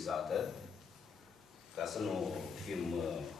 ședință civilizată, ca să nu fim,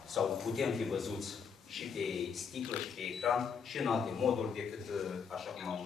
sau putem fi văzuți și pe sticlă și pe ecran și în alte moduri decât așa cum, am,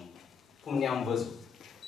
cum ne-am văzut.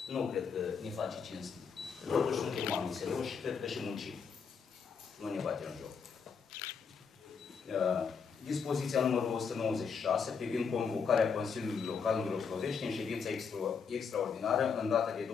Nu cred că ne face cinste. Totuși suntem oameni serioși și cred că și muncim. Nu ne batem în joc. Uh, dispoziția numărul 196 privind convocarea Consiliului Local Miroslovești în ședința extra, extraordinară în data de 27.06.2016,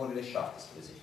orele 17.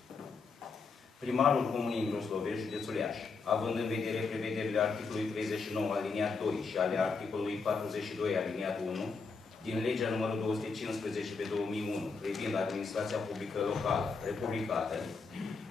Primarul Comunei Miroslovești, județul Iași, având în vedere prevederile articolului 39 aliniat 2 și ale articolului 42 aliniat 1 din legea numărul 215 pe 2001 privind administrația publică locală, republicată,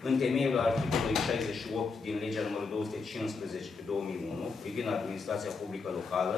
în temeiul articolului 68 din legea numărul 215 pe 2001 privind administrația publică locală,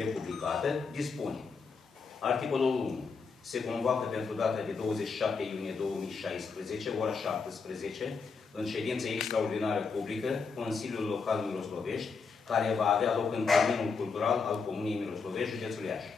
republicată, dispune. Articolul 1. Se convoacă pentru data de 27 iunie 2016, ora 17, în ședință extraordinară publică, Consiliul Local Miroslovești, care va avea loc în Terminul Cultural al Comunii Miroslovești, județul Iași.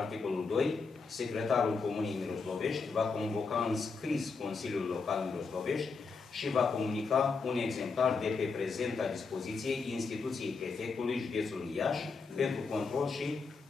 Articolul 2. Secretarul Comunii Miroslovești va convoca în scris Consiliul Local Miroslovești și va comunica un exemplar de pe prezenta dispoziției instituției prefectului județului Iași pentru control și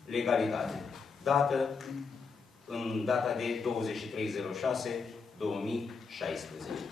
legalitate. Dată în data de 23.06.2016.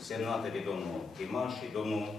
Semnată de domnul primar și domnul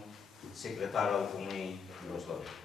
secretar al Comunei Miroslovești.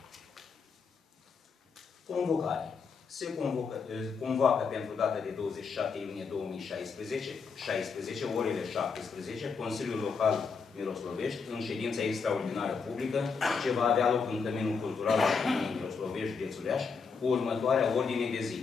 Convocare se convocă, convoacă pentru data de 27 iunie 2016, 16, orele 17, Consiliul Local Miroslovești, în ședința extraordinară publică, ce va avea loc în Căminul Cultural al Miroslovești, județul Iași, cu următoarea ordine de zi.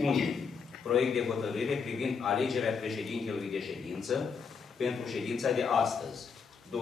1. Proiect de hotărâre privind alegerea președintelui de ședință pentru ședința de astăzi, 27.06.2016.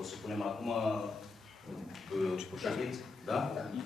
O să punem acum uh, cu ședință, da? Nu,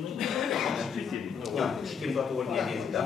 nu, nu. Da, știm toată ordinea de zi, da?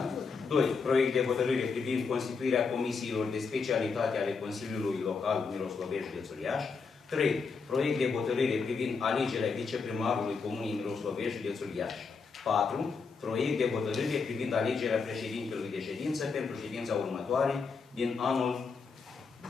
2. Proiect de hotărâre privind constituirea comisiilor de specialitate ale Consiliului Local Miroslovești județul Iași. 3. Proiect de hotărâre privind alegerea viceprimarului Comunii Miroslovești județul Iași. 4. Proiect de hotărâre privind alegerea președintelui de ședință pentru ședința următoare din anul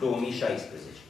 2016.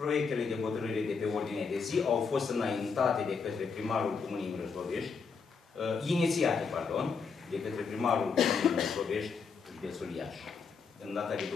Proiectele de hotărâre de pe ordine de zi au fost înaintate de către primarul Comunii Miroslovești, uh, inițiate, pardon, de către primarul Comunii Miroslovești, județul Iași, în data de 23.06.2016.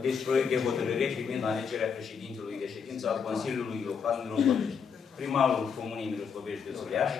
Deci proiect de hotărâre privind alegerea președintelui de ședință al Consiliului Local Miroslovești. Primarul Comunii Miroslovești de Zuliaș.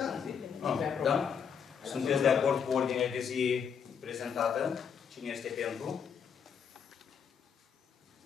Da. Ah, da? Sunteți de acord cu ordinea de zi prezentată? Cine este pentru?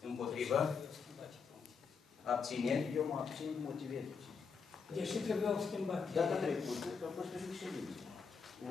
Împotrivă? Abține? Eu mă abțin motivez. Deși trebuiau schimbat. Data trecută a fost pe ședință.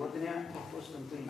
Ordinea a fost întâi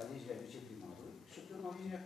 alegerea viceprimarului și pe urmă alegerea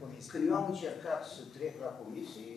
comisiei. Când eu am încercat să trec la comisie...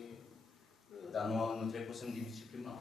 Dar nu, nu trebuie să-mi din viceprimar.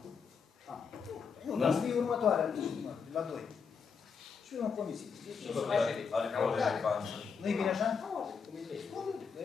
Ah, nu, dar să fie următoarea, la 2. Și eu în comisie. Nu-i bine așa?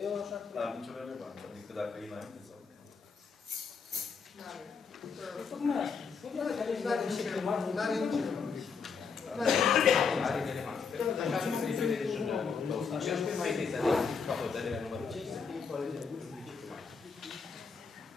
Eu așa... Da, nicio relevanță, adică dacă e înainte sau... Tocmai asta. Tocmai care își dă și primarul.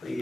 Păi,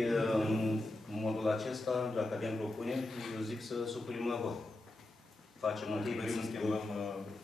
în modul acesta, dacă avem propuneri, eu zic să supunem la vot. Facem întâi Vrem să schimbăm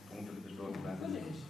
punctul de pe ordinea de zi.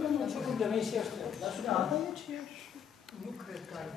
Nu, nu, ce probleme și ăștia. Dar și da, Nu cred că are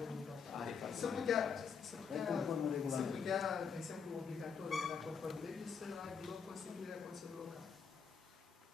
Are Să putea, să putea, conform să regulamentului. putea, de exemplu, obligatoriu de la conform legii să aibă loc constituirea Consiliului Local.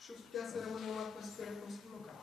și putea să rămână în atmosferă Consiliul Local.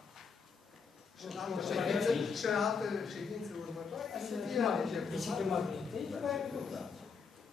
Și în altă ședință, și în altă ședință următoare, să fie alegeri. Viceprimarul întâi, după aia cu Da.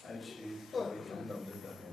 Aici Tot. îmi dau dreptate.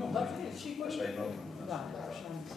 Nu, dar și cu Așa e normal. Da, da, așa am zis.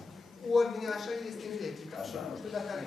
Ordinea așa este în lege, ca așa, nu știu dacă are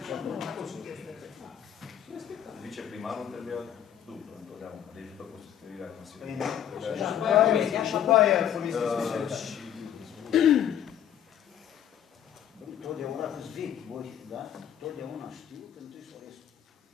acolo și este. Viceprimarul trebuia după, întotdeauna. Deci după constituirea Consiliului. Da. Trebuia- După aia, și după aia comisia Uh, specială. Și Totdeauna câți vechi, voi, da? Totdeauna știu că întâi să ales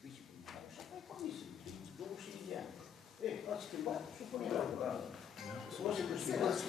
viceprimarul și apoi comisie. 25 de ani. Ei, ați schimbat, supunem la Da. Să o să câștigați,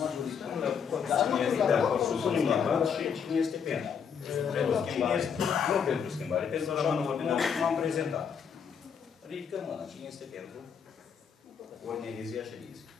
majoritatea. Cine este de acord să supunem la vot și cine este pentru. Pentru schimbare. Nu pentru schimbare, pentru să rămână ordinea cum am prezentat. Ridică mâna. Cine este pentru? Ordinea de zi a ședinței. Sunteți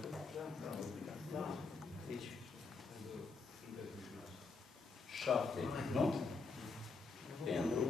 de acord? Da. Deci, șapte, nu? Pentru.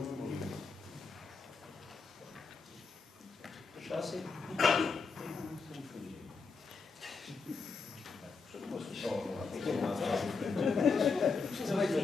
Șase. Ce să mai fie?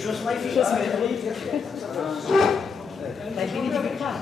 Și o să mai fie. Ce să mai fie? Dar e bine ridicat.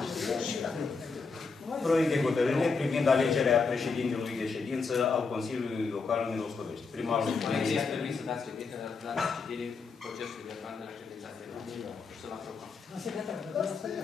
Proiect de hotărâre privind alegerea președintelui de ședință al Consiliului Local Miloscovești. Primarul Înainte este permis să dați credite, dar dați citire procesului verbal de la ședința trecută. Și să-l aprobăm. La secretar, Asta e.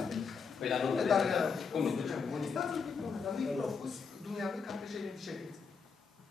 Păi, dar nu Dar, Cum nu ducem? Stați un pic, domnule, dar nu-i propus dumneavoastră ca președinte ședință.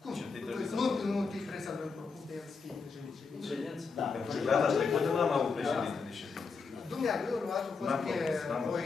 Cum? Și întâi trebuie să- Nu, nu întâi trebuie să-l propun de el să fie președinte ședință. Da. Pentru că data trecută n-am avut președinte de ședință. Dumneavoastră, urmați, a fost N-am pe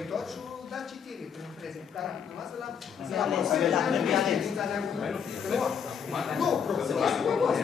propus, n-am voitor și a dat citire prin prezent. Dar dumneavoastră la... Se la ales, Consiliul da, de trebuie ales. ședința de acum. Nu, nu, propuneți,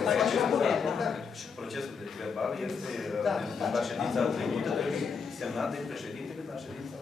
da. Și procesul de verbal este Da. uh, la ședința trecută, trebuie semnat de președintele la ședința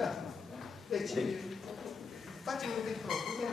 Da. Deci, facem un pic propunere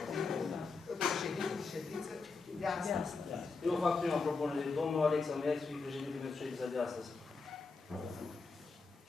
cu președinte de ședință de de astăzi. asta. Eu fac prima propunere. Domnul Alex Amer să fie președinte pentru ședința de astăzi.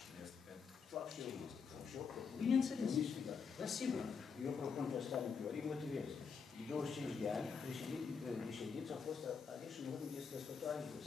Cine este pentru? Fac și eu. Fac și eu. Bineînțeles. Miștigat. Da, sigur. Eu propun pe asta în priori, motivez. De 25 de ani, președinte de ședință a fost ales în urmă de scăsătoare jos.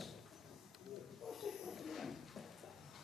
Asta e motivul.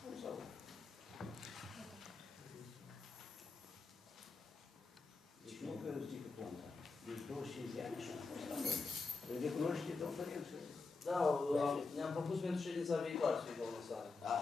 Cum sau? Deci nu că zic că planta. Deci 25 de ani și am fost la noi. Recunoaște conferință. Da, am- ne-am propus pentru ședința viitoare să fie domnul Sare. Da.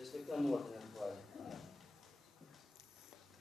Respectăm ordinea după aia.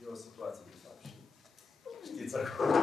E o situație de fapt și știți acolo.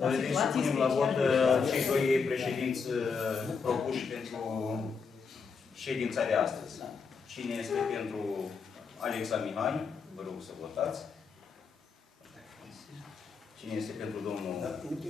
La Deci situații supunem la vot speciale. uh, cei doi președinți uh, propuși pentru ședința de astăzi. Cine este pentru Alexa Mihai? Vă rog să votați. Cine este pentru domnul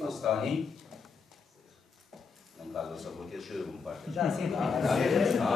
Ascani? În cazul să votez și eu în parte. Da, sigur.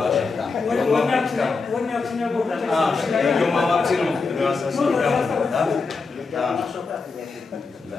Așa. Ori Eu ori m-am ne-am abținut. ținut, ori ne-am ținut votul. Așa, eu m-am abținut. Vreau să spun că am da? Chiar m-a șocat că i-a Da.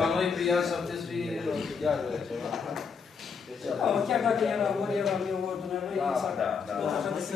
La noi pe ea s-ar putea să fie iar ceva. Da, chiar dacă era ori era eu, ori dumneavoastră, Da, exact. da, da. Tot așa de să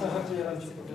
tot așa de era început.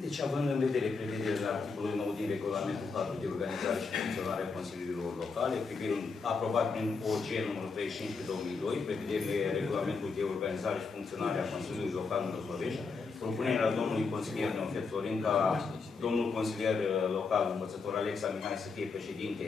Deci, având în vedere prevederile articolului 9 din regulamentul 4 de organizare și funcționare a Consiliilor Locale, privind aprobat prin OG numărul 35 pe 2002, prevederile regulamentului de organizare și funcționare a Consiliului Local Mărăslovești, propunerea domnului consilier Neofet Florin ca domnul consilier uh, local învățător Alexa Mihai să fie președinte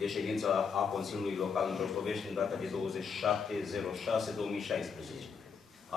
de ședință a Consiliului Local Mărăslovești în data de 27.06.2016.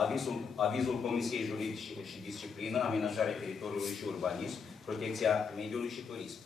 Avizul, avizul Comisiei Juridice și Disciplină, Amenajarea Teritoriului și Urbanism, Protecția Mediului și Turism.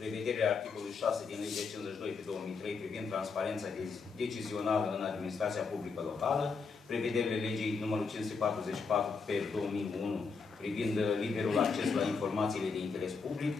Prevederea articolului 6 din legea 52 pe 2003 privind transparența dez- decizională în administrația publică locală, prevederile legii numărul 544 pe 2001 privind uh, liberul acces la informațiile de interes public,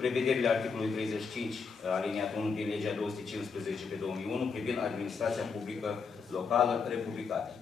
prevederile articolului 35 aliniatul 1 din legea 215 pe 2001 privind administrația publică locală republicată.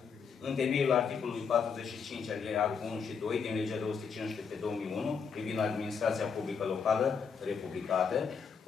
În temeiul articolului 45 alineatul 1 și 2 din legea 215 pe 2001 privind administrația publică locală republicată,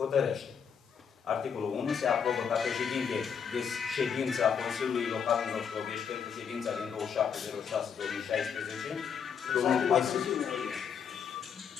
hotărăște Articolul 1. Se aprobă ca președinte de ședință a Consiliului Local în Roscovești pentru ședința din 27.06.2016 domnul, consilier,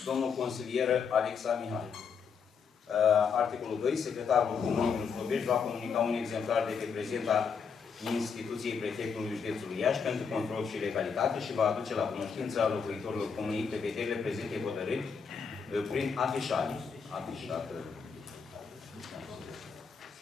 domnul consilier Alexa Mihai. Uh, articolul 2. Secretarul Comunei Roscovești va comunica un exemplar de pe prezenta instituției prefectului județului Iași pentru control și legalitate și va aduce la cunoștința locuitorilor comunei prevederile prezente hotărâri uh, prin afișare. Afișată.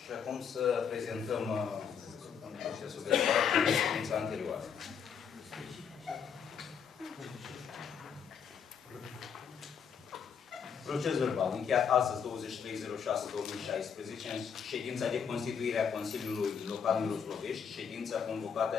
Și acum să prezentăm uh, procesul de ședința anterioară. Proces verbal încheiat astăzi 23.06.2016 în ședința de constituire a Consiliului Local Miroslovești, ședința convocată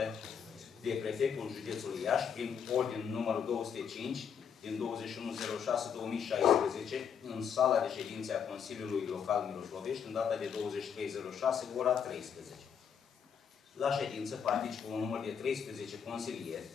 de prefectul județului Iași prin ordin numărul 205 din 21.06.2016 în sala de ședințe a Consiliului Local Miroslovești în data de 23.06 ora 13. La ședință participă un număr de 13 consilieri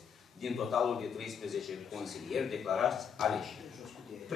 din totalul de 13 consilieri declarați aleși.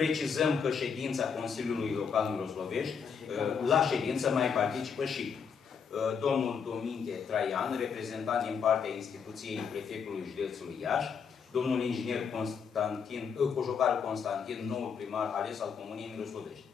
Precizăm că ședința Consiliului Local Miroslovești, uh, la ședință mai participă și uh, domnul Dominte Traian, reprezentant din partea instituției prefectului județului Iași, domnul inginer Constantin, uh, Cojocarul Constantin, noul primar ales al Comuniei Miroslovești.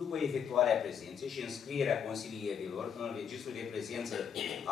După efectuarea prezenței și înscrierea consilierilor în registrul de prezență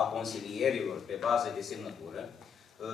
a consilierilor pe bază de semnătură,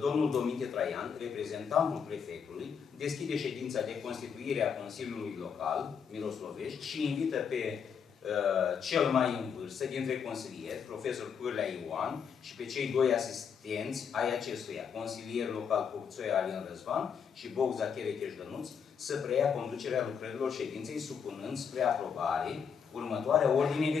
domnul Domite Traian, reprezentantul prefectului, deschide ședința de constituire a Consiliului Local, Miroslovești, și invită pe uh, cel mai în vârstă dintre consilieri, profesor Pârlea Ioan, și pe cei doi asistenți ai acestuia, consilier local Copțoia Alin Răzvan și Bogza Cherecheș Dănuț, să preia conducerea lucrărilor ședinței, supunând spre aprobare următoarea ordine de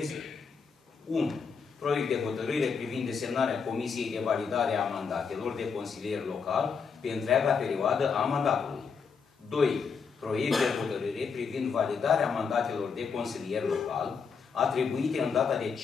zi. 1 proiect de hotărâre privind desemnarea Comisiei de Validare a Mandatelor de consilier local pe întreaga perioadă a mandatului. 2. Proiect de hotărâre privind validarea mandatelor de consilier local atribuite în data de 5.06.2016.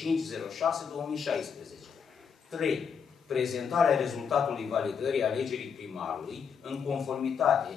3. Prezentarea rezultatului validării alegerii primarului în conformitate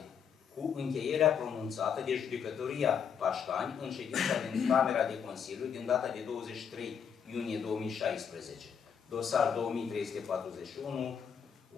cu încheierea pronunțată de judecătoria Pașcani în ședința din Camera de Consiliu din data de 23 iunie 2016. Dosar 2341,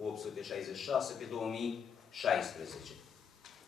866 pe 2016.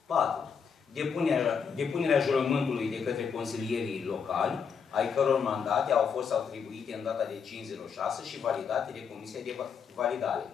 4. Depunerea, depunerea jurământului de către consilierii locali, ai căror mandate au fost atribuite în data de 506 și validate de Comisia de Validare.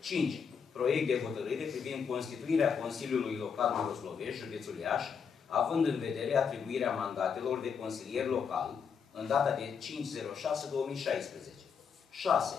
5. Proiect de hotărâre privind constituirea Consiliului Local Miroslovești, județul Iași, având în vedere atribuirea mandatelor de consilier local, în data de 5.06.2016. 6.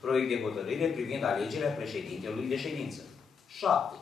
Proiect de hotărâre privind alegerea președintelui de ședință. 7.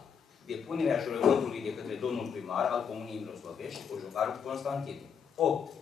Depunerea jurământului de către domnul primar al Comunii Miroslovești, Cojocarul Constantin. 8.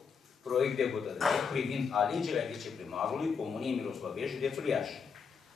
Proiect de hotărâre privind alegerea viceprimarului Comunii Miroslovești, județul Iași.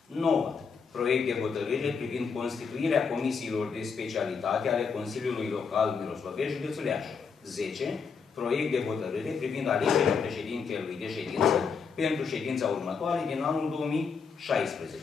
9. Proiect de hotărâre privind constituirea comisiilor de specialitate ale Consiliului Local Miroslovești, județul Iași. 10 proiect de hotărâre privind alegerea președintelui de ședință pentru ședința următoare din anul 2016.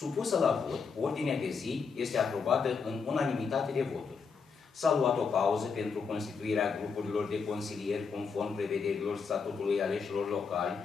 Supusă la vot, ordinea de zi este aprobată în unanimitate de voturi. S-a luat o pauză pentru constituirea grupurilor de consilieri conform prevederilor statutului aleșilor locali,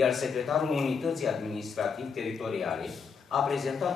iar secretarul Unității Administrativ-Teritoriale a prezentat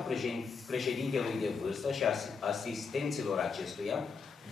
președintelui de vârstă și asistenților acestuia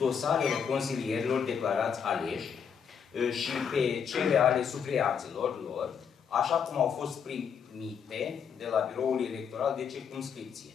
dosarele consilierilor declarați aleși și pe cele ale supleanților lor, așa cum au fost primite de la biroul electoral de circumscripție.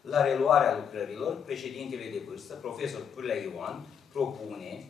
La reluarea lucrărilor, președintele de vârstă, profesor Pârlea Ioan, propune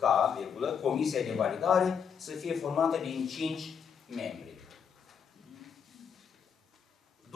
ca, virgulă, comisia de validare să fie formată din 5 membri.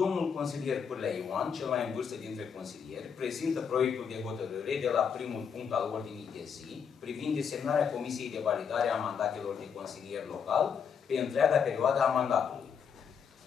Domnul consilier Pârlea Ioan, cel mai în vârstă dintre consilieri, prezintă proiectul de hotărâre de la primul punct al ordinii de zi privind desemnarea Comisiei de Validare a mandatelor de consilier local pe întreaga perioadă a mandatului.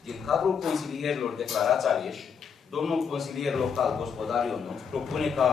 Din cadrul consilierilor declarați aleși, domnul consilier local, gospodar Ionut, propune ca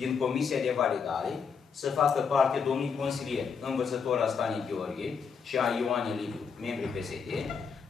din Comisia de Validare să facă parte domnul consilier, învățător Astani Gheorghe și a Ioane Liviu, membri PSD,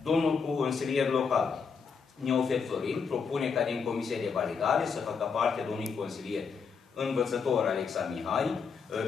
domnul consilier local, Neofet Florin propune ca din Comisia de Validare să facă parte domnul consilier învățător Alexa Mihai,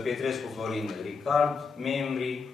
Petrescu Florin Ricard, membri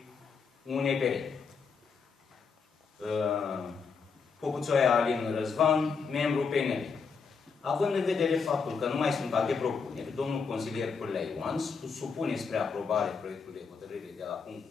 UNPR. uh, Popuțoaia Alin Răzvan, membru PNL. Având în vedere faptul că nu mai sunt alte propuneri, domnul consilier Pârlea Ioan supune spre aprobare proiectul de hotărâre de la, punct,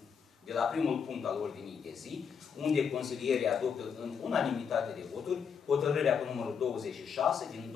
de la primul punct al ordinii de zi, unde consilierii adoptă în unanimitate de voturi hotărârea cu numărul 26 din 2306-2016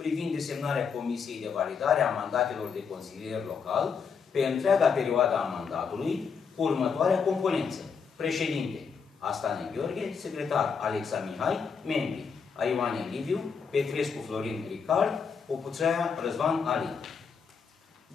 privind desemnarea Comisiei de Validare a mandatelor de consilier local pe întreaga perioadă a mandatului cu următoarea componență. Președinte, Astane Gheorghe, secretar Alexa Mihai, membri Aioane Liviu, Petrescu Florin Ricard, Popuțaia Răzvan Ali.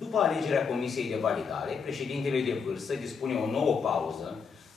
După alegerea Comisiei de Validare, președintele de vârstă dispune o nouă pauză,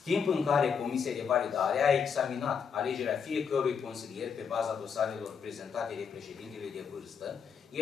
timp în care Comisia de Validare a examinat alegerea fiecărui consilier pe baza dosarelor prezentate de președintele de vârstă,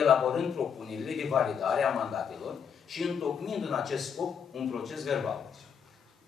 elaborând propunerile de validare a mandatelor și întocmind în acest scop un proces verbal.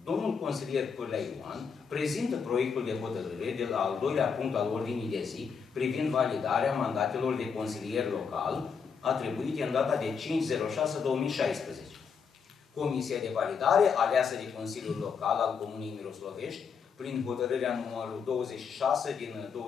Domnul consilier Pârlea Ioan prezintă proiectul de hotărâre de la al doilea punct al ordinii de zi privind validarea mandatelor de consilier local atribuite în data de 5.06.2016. Comisia de validare, aleasă de Consiliul Local al Comunei Miroslovești, prin hotărârea numărul 26 din 23.06.2016,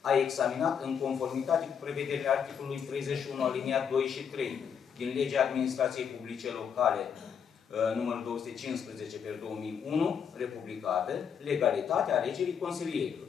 a examinat în conformitate cu prevederile articolului 31 aliniat 2 și 3 din Legea Administrației Publice Locale uh, numărul 215 pe 2001, republicată, legalitatea alegerii consilierilor.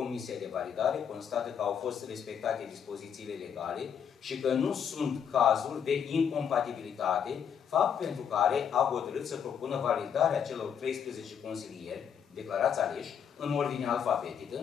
Comisia de validare constată că au fost respectate dispozițiile legale și că nu sunt cazuri de incompatibilitate, fapt pentru care a hotărât să propună validarea celor 13 consilieri declarați aleși în ordine alfabetică,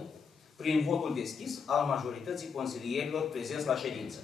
prin votul deschis al majorității consilierilor prezenți la ședință.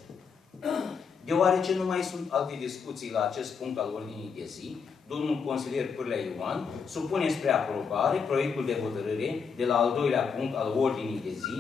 Deoarece nu mai sunt alte discuții la acest punct al ordinii de zi, domnul consilier Pârlea Ioan supune spre aprobare proiectul de hotărâre de la al doilea punct al ordinii de zi,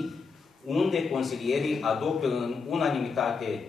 unde consilierii adoptă în unanimitate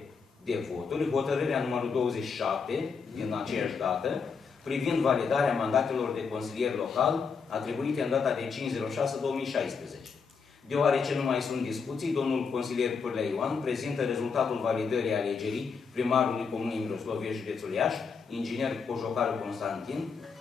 de voturi hotărârea numărul 27 din aceeași dată, privind validarea mandatelor de consilier local atribuite în data de 5.06.2016. Deoarece nu mai sunt discuții, domnul consilier Pârlea Ioan prezintă rezultatul validării alegerii primarului Comunei Miroslovie, județul Iași, inginer Cojocaru Constantin,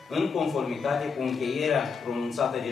în conformitate cu încheierea pronunțată de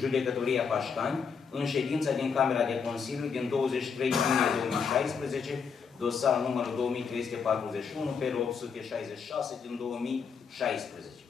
judecătoria Pașcani în ședința din Camera de Consiliu din 23 iunie 2016, dosar numărul 2341 pe 866 din 2016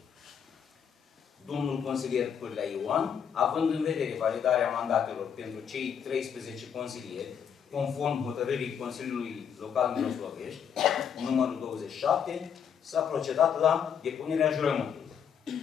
domnul consilier Pârlea Ioan, având în vedere validarea mandatelor pentru cei 13 consilieri, conform hotărârii Consiliului Local Miroslovești, numărul 27, s-a procedat la depunerea jurământului.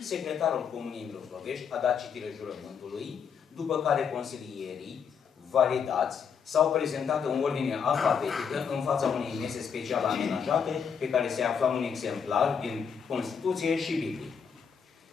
Secretarul Comunei Miroslovești a dat citire jurământului, după care consilierii validați s-au prezentat în ordine alfabetică în fața unei mese special amenajate, pe care se afla un exemplar din Constituție și Biblie.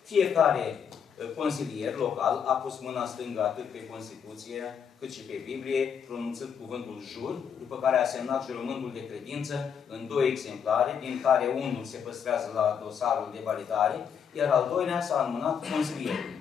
Fiecare uh, consilier local a pus mâna stângă atât pe Constituție cât și pe Biblie, pronunțând cuvântul jur, după care a semnat jurământul de credință în două exemplare, din care unul se păstrează la dosarul de validare, iar al doilea s-a înmânat consilierul.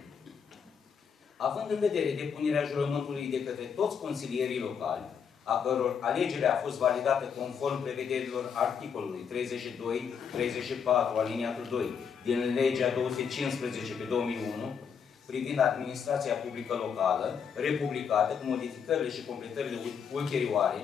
Având în vedere depunerea jurământului de către toți consilierii locali, a căror alegere a fost validată conform prevederilor articolului 32, 34, aliniatul 2 din legea 215 pe 2001 privind administrația publică locală, republicată cu modificările și completările ulterioare,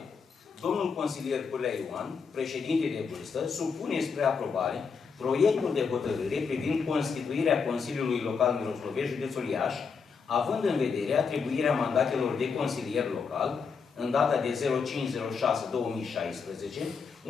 domnul consilier Pârlea Ioan, președinte de vârstă, supune spre aprobare proiectul de hotărâre privind constituirea Consiliului Local Miroslovie, județul Iași, având în vedere atribuirea mandatelor de consilier local în data de 0506-2016,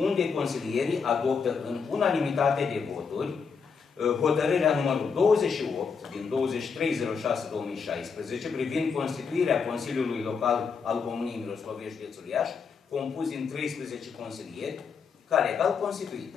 unde consilierii adoptă în unanimitate de voturi uh, hotărârea numărul 28 din 2306-2016 privind constituirea Consiliului Local al Comunii Miroslovie județul Iași, compus din 13 consilieri, ca legal constituit.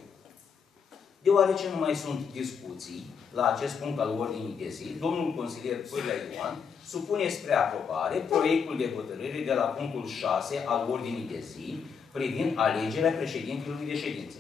Deoarece nu mai sunt discuții la acest punct al ordinii de zi, domnul consilier Pârlea Ioan supune spre aprobare proiectul de hotărâre de la punctul 6 al ordinii de zi privind alegerea președintelui de ședință.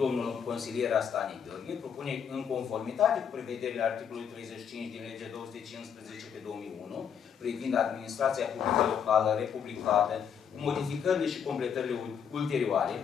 Domnul consilier Astani Gheorghe propune în conformitate cu prevederile articolului 35 din legea 215 pe 2001 privind administrația publică locală republicată cu modificările și completările ulterioare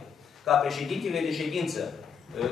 ca președintele de ședință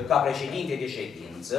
ca președinte de ședință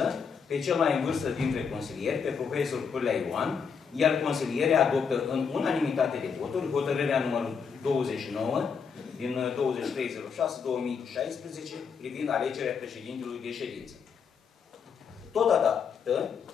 pe cel mai în vârstă dintre consilieri, pe profesor Pârlea Ioan, iar consilierii adoptă în unanimitate de voturi hotărârea numărul 29 din 2306-2016 privind alegerea președintelui de ședință. Totodată,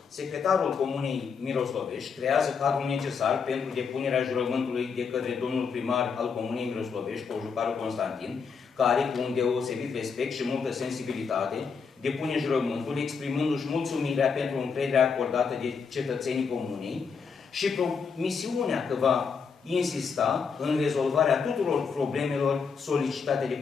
secretarul Comunei Miroslovești creează cadrul necesar pentru depunerea jurământului de către domnul primar al Comunei Miroslovești, Cojucaru Constantin, care, cu un deosebit respect și multă sensibilitate, depune jurământul exprimându-și mulțumirea pentru încrederea acordată de cetățenii comunei și promisiunea că va insista în rezolvarea tuturor problemelor solicitate de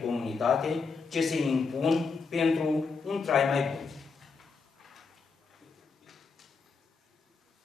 comunitate ce se impun pentru un trai mai bun.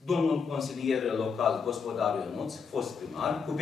Domnul consilier local, gospodarul Ionuț, fost primar, cu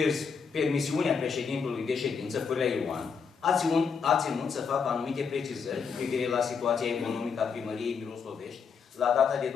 permisiunea președintelui de ședință, Pârlea Ioan, a ținut, a ținut să facă anumite precizări cu privire la situația economică a primăriei Miroslovești la data de 23.06.2016,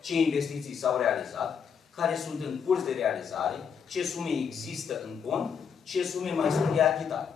ce investiții s-au realizat, care sunt în curs de realizare, ce sume există în cont, ce sume mai sunt de achitat.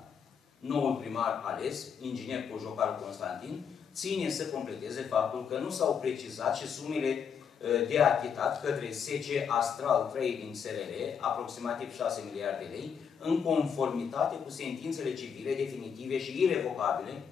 Noul primar ales, inginer Cojocar Constantin, ține să completeze faptul că nu s-au precizat și sumele uh, de achitat către SC Astral Trading SRL, aproximativ 6 miliarde de lei, în conformitate cu sentințele civile definitive și irrevocabile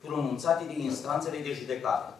pronunțate de instanțele de judecată.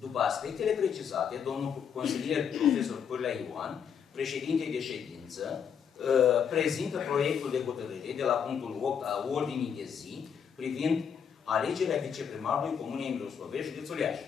După aspectele precizate, domnul consilier profesor Pârlea Ioan, președinte de ședință, uh, prezintă proiectul de hotărâre de la punctul 8 a ordinii de zi privind alegerea viceprimarului Comunei Miroslovești, județul Iași.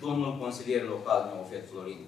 Domnul consilier local Neofet Florin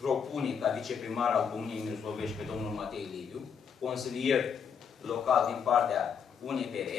propune ca viceprimar al Comunei Miroslovești pe domnul Matei Liviu, consilier local din partea UNPR,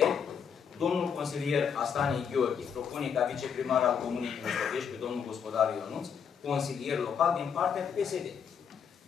domnul consilier Astanie Gheorghe propune ca viceprimar al Comunei Miroslovești pe domnul gospodar Ionuț, consilier local din partea PSD.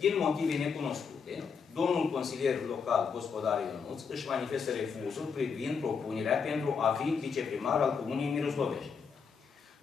Din motive necunoscute, domnul consilier local, gospodar Ionuț, își manifestă refuzul privind propunerea pentru a fi viceprimar al Comunei Miroslovești.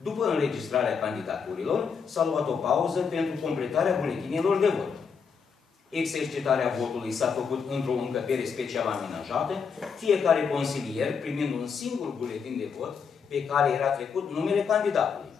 După înregistrarea candidaturilor, s-a luat o pauză pentru completarea buletinilor de vot. Exercitarea votului s-a făcut într-o încăpere special amenajată, fiecare consilier primind un singur buletin de vot pe care era trecut numele candidatului.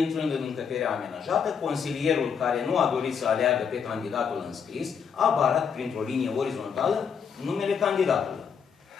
Intrând în încăperea amenajată, consilierul care nu a dorit să aleagă pe candidatul înscris a barat printr-o linie orizontală numele candidatului.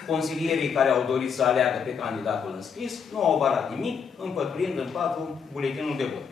Consilierii care au dorit să aleagă pe candidatul înscris nu au barat nimic, împăturind în patru buletinul de vot.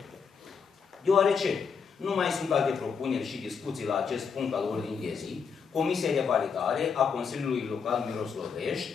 Deoarece nu mai sunt alte propuneri și discuții la acest punct al ordinii de zi, Comisia de Validare a Consiliului Local Miroslovești,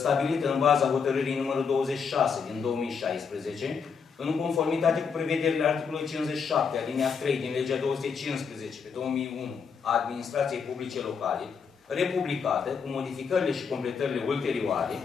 stabilită în baza hotărârii numărul 26 din 2016, în conformitate cu prevederile articolului 57, alinea 3 din legea 215 pe 2001 a Administrației Publice Locale, republicată, cu modificările și completările ulterioare,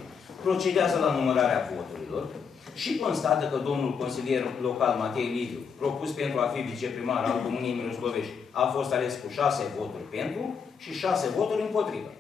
procedează la numărarea voturilor și constată că domnul consilier local Matei Liviu, propus pentru a fi viceprimar al Comuniei Miroslovești, a fost ales cu șase voturi pentru și șase voturi împotrivă.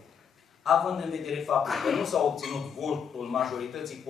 Având în vedere faptul că nu s-a obținut votul majorității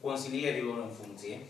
consilierilor în funcție,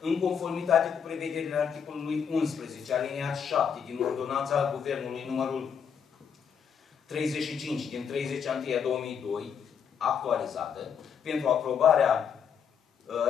în conformitate cu prevederile articolului 11, aliniat 7 din Ordonanța Guvernului numărul 35 din 30 2002, actualizată, pentru aprobarea uh,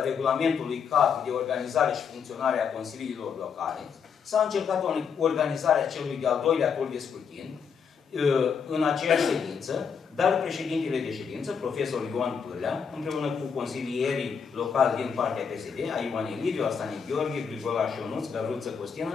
regulamentului cadru de organizare și funcționare a consiliilor locale, s-a încercat organizarea celui de-al doilea tur de scrutin uh, în aceeași ședință, dar președintele de ședință, profesor Ioan Pârlea, împreună cu consilierii locali din partea PSD, a Ioan Liviu, Astani Gheorghe, Grigola Șionuț, Gavruță Costina,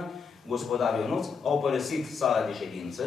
gospodar Ionuț, au părăsit sala de ședință,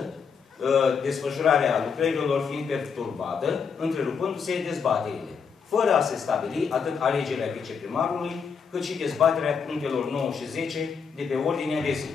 ă, desfășurarea lucrărilor fiind perturbată, întrerupându-se dezbaterile, fără a se stabili atât alegerea viceprimarului, cât și dezbaterea punctelor 9 și 10 de pe ordinea de zi,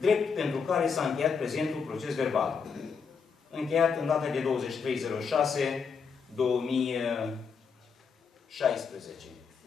drept pentru care s-a încheiat prezentul proces verbal încheiat în data de 23.06.2016.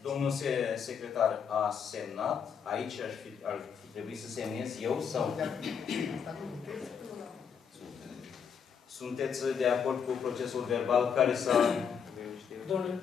Domnul secretar a semnat, aici aș fi, ar fi trebuit să semnez eu sau... Sunteți de acord cu procesul verbal care s-a... Domnule,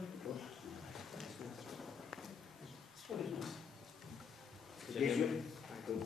Deci,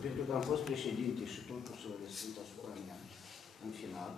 pentru că am fost președinte și totul s-a răspuns asupra mea, în final,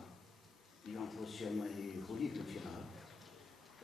eu am fost cel mai hulit în final.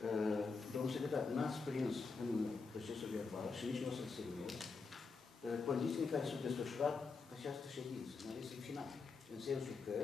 Uh, domnul secretar, n-ați prins în procesul verbal și nici nu o să-l semnez uh, condițiile în care s-a desfășurat această ședință, mai ales în final, în sensul că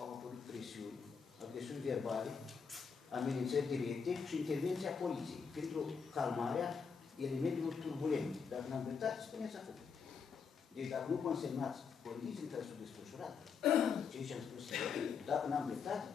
au apărut presiuni, agresiuni verbale, amenințări directe și intervenția poliției pentru calmarea elementelor turbulente. Dacă n-am dreptate, spuneți acum. Deci dacă nu consemnați condiții în care s-au desfășurat, ceea ce am spus eu, dacă n-am dreptate,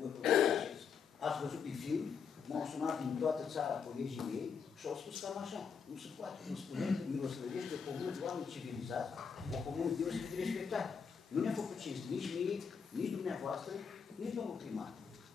eu protestez. Ați văzut pe film, m-au sunat din toată țara colegii mei și au spus cam așa, nu se poate, nu spune că miroslăvește o comună de oameni civilizați, o comună deosebit de respectată. Nu ne-a făcut cinste nici mie, nici dumneavoastră, nici domnul primar.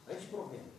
Aici e problema.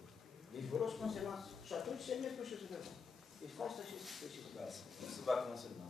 Deci vă rog să consemnați și atunci se merge și să vedem. Deci faci asta și să și să Da, nu se va consemna.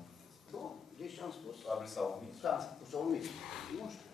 Bun, deci am spus. Probabil s-au omis. Da, s-au umit. Nu știu.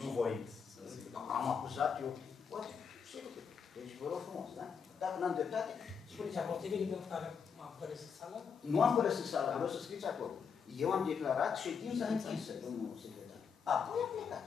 Nu voit să zic. Am acuzat eu. Poate, sigur că. Deci vă rog frumos, da? Dacă n-am dreptate, spuneți acolo. Motivele pentru care m-am părăsit sala? Nu am părăsit sala, vreau să scriți acolo. Eu am declarat ședința închisă, domnul secretar. Apoi am plecat.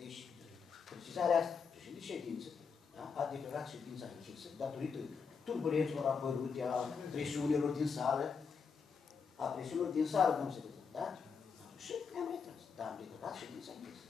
Deci, precizarea asta, președinte ședință, da? a declarat ședința închisă datorită turbulențelor apărute, a presiunilor din sală, a presiunilor din sală, domnul secretar, da? Și ne-am retras. Dar am declarat ședința închisă.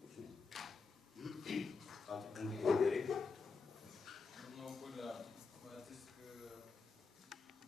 Mulțumesc. Alte puncte de vedere? Domnul Pâlea, mi-a zis că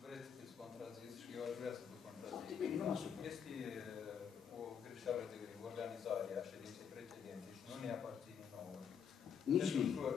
vreți să fiți contrazis și eu aș vrea să vă Foarte contrazic. bine, nu mă supăr. Este uh, o greșeală de organizare a ședinței precedente și nu ne aparține nouă. Nici Pentru mie. că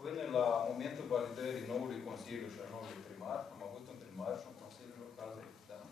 Până la momentul validării noului Consiliu și a noului primar, am avut un primar și un Consiliu Local de Evitan.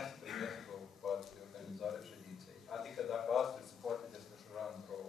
Asta trebuia să vă ocupați de organizarea ședinței. Adică dacă astăzi se poate desfășura într-o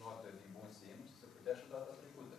notă de bun simț, se putea și data trecută.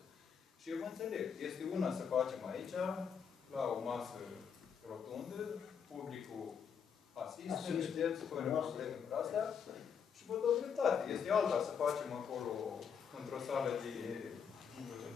Și eu mă înțeleg. Este una să facem aici, la o masă rotundă, publicul asistă, Asistă. vedeți, fără probleme cu astea, și vă dau dreptate. Este alta să facem acolo, într-o sală de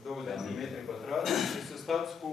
20 de metri pătrați și să stați cu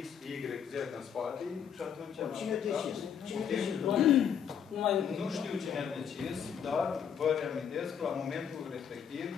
X, Y, Z în spate și atunci... Cine a decis? Cine a decis? Nu mai Nu știu cine a decis, dar vă reamintesc că la momentul respectiv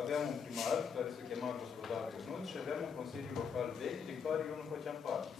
aveam un primar care se chema Gospodar Ionuț și aveam un consiliu local vechi din care eu nu făceam parte.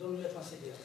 Domnule consilier,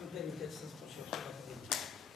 îmi permiteți să spun și eu ceva de aici.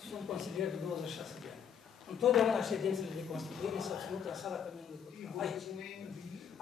Sunt consilier de 26 de ani. Întotdeauna ședințele de constituire s-au ținut în sala Căminului. Aici.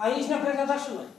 Aici ne-am prezentat și noi.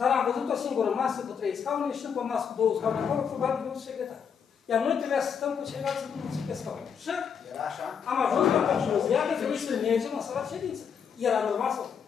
Dar am văzut o singură masă cu trei scaune și încă o masă cu două scaune acolo, probabil un secretar. Iar noi trebuia să stăm cu ceilalți să pe scaune. Și Era așa? am ajuns la concluzia că trebuie să mergem în sala ședință. Era normal sau nu?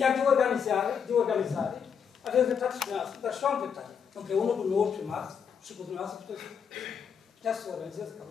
Iar de organizare, de organizare, aveți dreptate și dumneavoastră, dar și eu am dreptate. Împreună cu noul primar și cu dumneavoastră puteți putea să organizez ca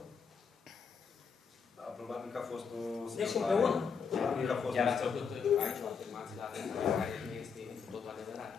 Da, probabil că a fost o... Deci împreună. Probabil că a fost Chiar o ați făcut aici o afirmație la adresa care nu este totul adevărat.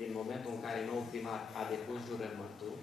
Din momentul în care nou primar a depus jurământul,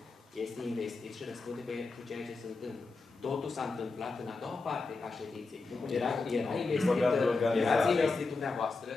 este investit și răspunde pentru ceea ce se întâmplă. Totul s-a întâmplat în a doua parte a ședinței. Era, era investit, Vorbeam de organizare. erați investit dumneavoastră,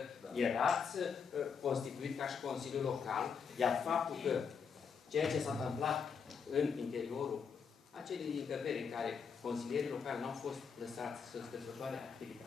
erați uh, constituit ca și Consiliul Local, iar faptul că ceea ce s-a întâmplat în interiorul acelei încăperi în care consilierii locali nu au fost lăsați să-și desfășoare activitatea,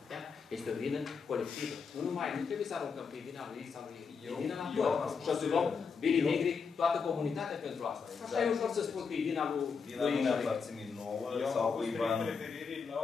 este o vină colectivă. Nu numai, nu trebuie să aruncăm pe vina lui sau lui e vina la eu toți. am spus Și o să că- luăm Billy eu- Negri, toată comunitatea pentru asta. Așa e ușor să spun că e vina lui, Vina lui nu ne Negri. aparține nouă Eu am sau făcut cuiva în... referire la,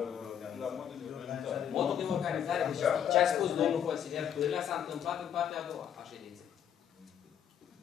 uh, la modul de organizare. Modul de organizare, deci ce a spus domnul consilier Pârlea s-a întâmplat în partea a doua a ședinței.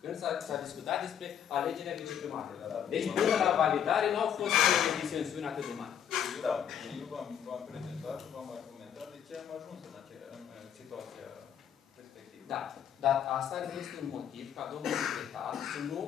Când s-a, s-a discutat despre alegerea viceprimarului. Deci până la validare nu au fost disensiuni atât de mari. Da, eu v-am, v-am prezentat și v-am argumentat de ce am ajuns în, acea, în uh, situația respectivă. Da, dar asta nu este un motiv ca domnul secretar să nu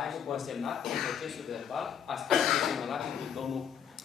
aibă consemnat în procesul verbal aspectele semnalate de domnul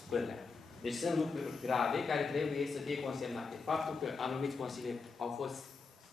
Pârlea. Deci sunt lucruri grave care trebuie să fie consemnate. Faptul că anumiți consilieri au fost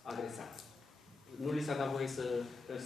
agresați. Nu li s-a dat voie să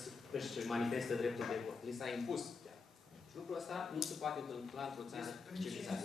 să își manifeste dreptul de vot. Li s-a impus. Și lucrul ăsta nu se poate întâmpla într-o țară civilizată.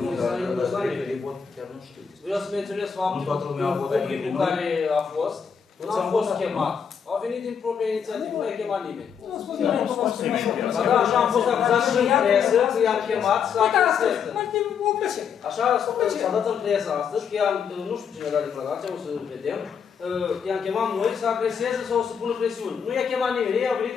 Nu, dar nu s-a referit, chiar nu știu. Vreau să menționez faptul Nu toată lumea a că votat publicul pentru noi. care a fost, nu a fost chemat. Au venit din propria inițiativă, nu a chemat nimeni. Nu a spus nimeni că v-a spus Ba da, așa am fost acuzat și în presă că i-am chemat să Uite, asta agreseze. mai de o plăcere. Așa s-a s-a dat în presă astăzi, că i-am, nu știu cine a dat declarația, o să vedem, uh, i-am chemat noi să agreseze sau să pună presiuni. Nu i-a chemat nimeni, ei au venit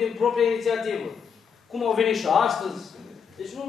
din propria inițiativă. cum au venit și astăzi. Deci nu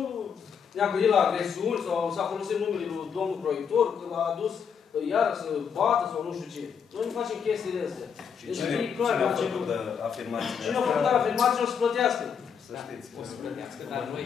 ne-am gândit la agresiuni sau s-a folosit numele lui domnul proiector, că l-a adus uh, iar să bată sau nu știu ce. Noi nu facem chestiile astea. Și Deci cine, e clar cine la a început. făcut uh, afirmațiile Cine a făcut astea? afirmații o să plătească. Să Da, știți. o să plătească, dar noi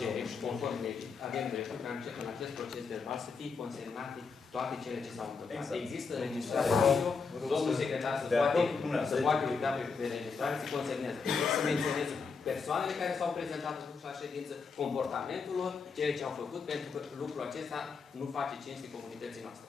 cerem și conform legii, avem dreptul ca încet în acest proces verbal să fie consemnate toate cele ce s-au întâmplat. Exact. Există înregistrare video, domnul secretar să De poate, acord cu dumneavoastră. să poate uita pe, pe înregistrare, să consemneze, să menționeze persoanele care s-au prezentat la ședință, comportamentul lor, cele ce au făcut, pentru că lucrul acesta nu face cinste comunității noastre.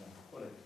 Da, corect.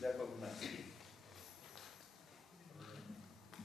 De acord cu dumneavoastră.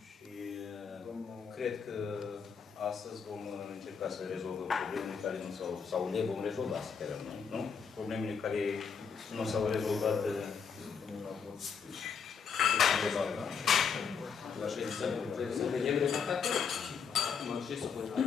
Și uh, Domnul cred că astăzi vom uh, încerca să rezolvăm problemele care nu s-au, sau le vom rezolva, sperăm noi, nu? Problemele care nu s-au rezolvat uh, La ședință, trebuie să vedem rezultatul. Mă și supun la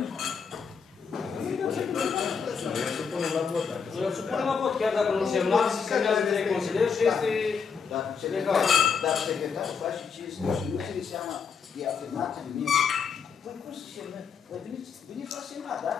Noi supunem la vot. dacă Noi îl supunem la vot, chiar dacă nu semnați, semnează de consilier și este... Dar secretarul, dar secretarul face cinste și nu ține seama de afirmațiile mele. Păi cum să semne? Păi veniți, veniți la semnat, da?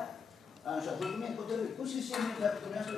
Așa, document hotărât. Cum să semne dacă dumneavoastră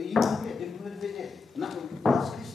e incomplet, din punct de vedere? N-am scris.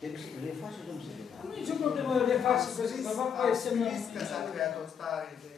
Trebuie să le face domnul secretar. Nu e nicio problemă de fapt să găsim, că va poate semnă. Scris că s-a creat o stare de...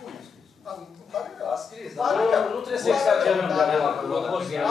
Bine scris. Am- A scris, Ba, Nu, nu trebuie să exagerăm de la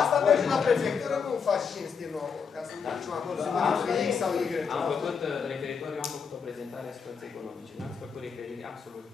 Asta merge la prefectură, nu faci cinste nouă, ca să nu ducem acolo să vedem X sau Y. Am făcut uh, referitor, eu am făcut o prezentare a situației economice. N-ați făcut referire absolut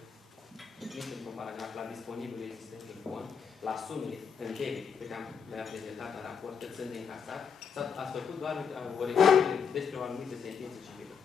nici într-un paragraf la disponibilul existent în fond, la sumele în debit pe care am- le-am prezentat în raport, cât sunt de încasat, s-a- ați făcut doar uh, o referire despre o anumită sentință civilă.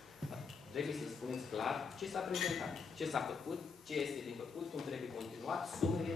Trebuie să spuneți clar ce s-a prezentat, ce s-a făcut, ce este de făcut, cum trebuie continuat, sumele,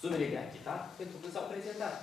sumele de achitat, pentru că s-au prezentat.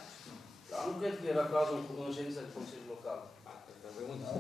Dar nu cred că era cazul cu în ședința de Consiliu Local.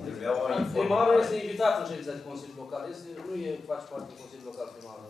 Trebuia o Primarul informare. este invitat în ședința de Consiliu Local. Este, nu e, face parte din Consiliul Local primarul.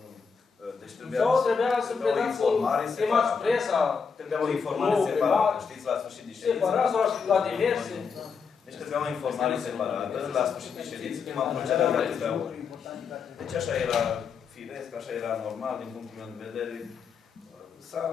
Nu. Deci trebuia, Sau trebuia să trebuia o predați informare chemați separată. presa, Trebuia o informare Nu, separată, privat. știți, la sfârșit de ședință. separat sau la diverse. Deci trebuia o informare separată, la sfârșit de ședință, cum am procedat de atâtea ori. Deci așa era firesc, așa era normal din punctul meu de vedere. S-a...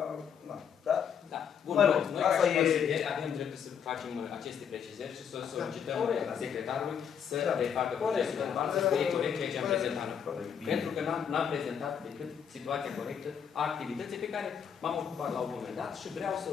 Na, da? Da. Bun, Mă noi, rog, noi ca asta și e- consilieri avem dreptul să facem uh, aceste precizări și să solicităm uh, secretarului să Da. refacă procesul verbal, să scrie corect ceea ce am prezentat. noi. Bine. Pentru că n-am, n-am prezentat decât situația corectă a activității pe care m-am ocupat la un moment dat și vreau să,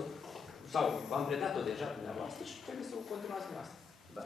sau v-am predat-o deja dumneavoastră și trebuie să o continuați dumneavoastră. Da.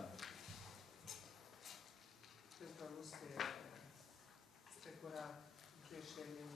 Cred că nu se strecura greșeli în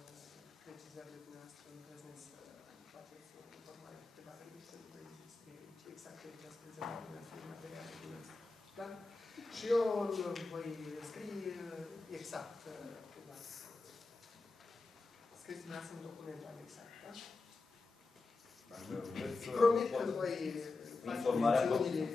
precizările dumneavoastră, îndrăznesc să faceți o informare pe care nu se nu existe exact ce ați prezentat dumneavoastră în materialul dumneavoastră. Da? Și eu îl voi scrie exact. uh, Scris dumneavoastră în documentul anexat, da? Dacă vreți să- Promit că voi face Informarea mențiunile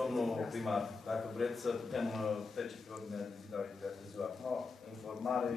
Domnul primar, dacă vreți să putem uh, trece pe ordinea de zi la de târziu acum, informare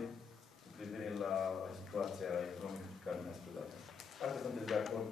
cu privire la situația economică pe care ne-ați predat. Dacă sunteți de acord,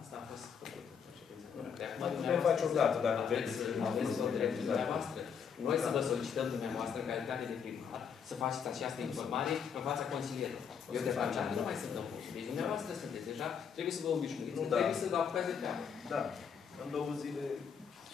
Asta a fost făcut în ședința. De acum, Mai putem dumneavoastră face o dată, dacă aveți, vreți. aveți tot dreptul dumneavoastră. Noi să vă solicităm dumneavoastră în calitate de primar să faceți această informare în fața consilierilor. Eu de fapt nu mai sunt în funcție. Deci dumneavoastră sunteți deja, trebuie să vă obișnuiți, Nu, nu, da. trebuie să vă apucați de treabă. Da, în două zile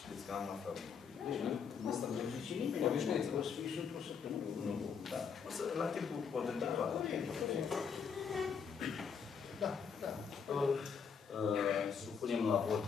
știți că am aflat. Asta nu zice nimeni. Obișnuiți-vă. O să fie și într-o săptămână. Nu, da. O să, la timpul potrivit. Da, da. Uh, Supunem la vot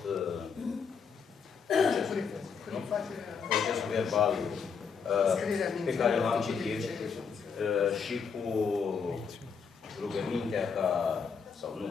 uh, Prin facerea procesul verbal uh, scrierea pe care l-am minții. citit uh, și cu rugămintea ca, sau nu,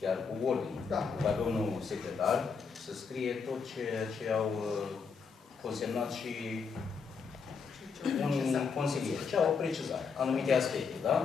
chiar cu ordine, Da. ca domnul secretar să scrie tot ceea ce au uh, consemnat și un consilier, ce au precizat, anumite aspecte, da?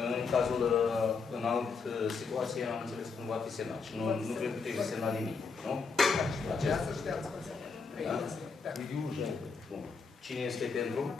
În cazul uh, în alt uh, situație am înțeles cum va fi semnat și nu, nu cred că trebuie semnat nimic, nu? De asta știați că se Da? Da. Bun. Cine este pentru?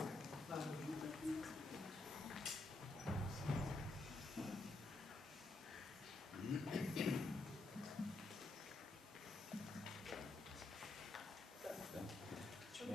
Cine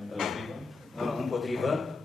împotrivă?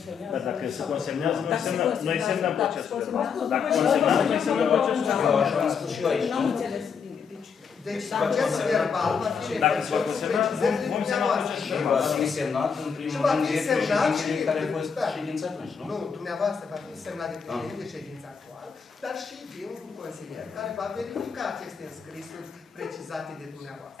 Uh, Împotrivă? După ce se menționează dacă se consemnează, noi Dacă se semnăm, noi consemnează, semnăm dacă procesul se verbal. consemnează, Dacă după ce consemnăm, se noi semnăm consemnează, procesul Eu verbal. așa am spus și eu aici. N-am înțeles bine. Deci, Deci Dacă procesul se verbal va fi Dacă se va efectuat consemna, cu precizările vom- vom semna dumneavoastră. procesul Și verbal. va fi semnat în Și primul va rând fi de semnat președintele și- care a fost da. ședința atunci, nu? Nu, dumneavoastră va fi semnat de președinte de ședința actuală, dar și de un consilier care va verifica aceste înscrisuri precizate de dumneavoastră.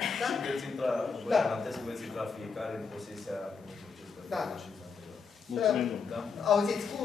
Da? Și veți intra, vă Da. garantez că veți intra fiecare în posesia unui proces verbal Da. De ședința anterioară. Mulțumim, domnule. Da? Auziți cu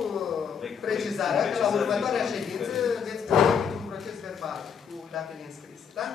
precizarea că la Precizări următoarea din ședință diferite. veți pregăti un proces verbal cu datele înscrise. Da?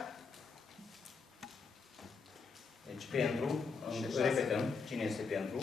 Deci pentru, Și îmi- șase. repetăm, cine este pentru?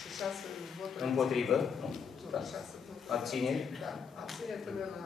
Și șase voturi. Împotrivă? Nu? Nu, Da. șase voturi. Abțineri? Da, abțineri până la...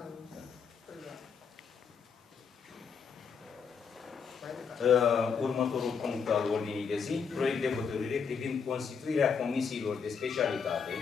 până la- Mai departe. Uh, următorul punct al ordinii de zi, proiect de hotărâre privind constituirea comisiilor de specialitate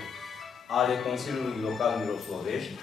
ale Consiliului Local Miroslovești,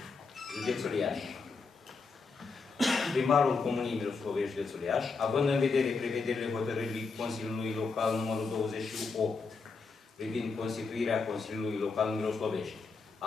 județul Iași. Primarul Comunii Miroslovești, județul Iași, având în vedere prevederile hotărârii Consiliului Local numărul 28 privind constituirea Consiliului Local Miroslovești,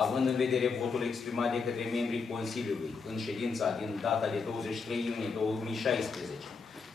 având în vedere votul exprimat de către membrii Consiliului în ședința din data de 23 iunie 2016,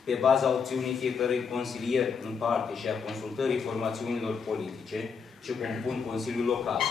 pe baza opțiunii fiecărui consilier în parte și a consultării formațiunilor politice ce compun Consiliul Local,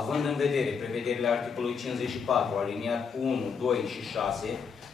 având în vedere prevederile articolului 54, aliniat 1, 2 și 6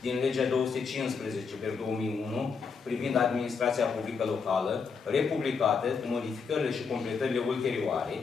din legea 215 pe 2001 privind administrația publică locală, republicată, cu modificările și completările ulterioare,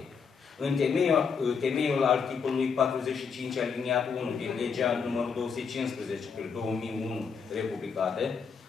în temeiul, temeiul articolului 45 aliniat 1 din legea numărul 215 pe 2001 republicată,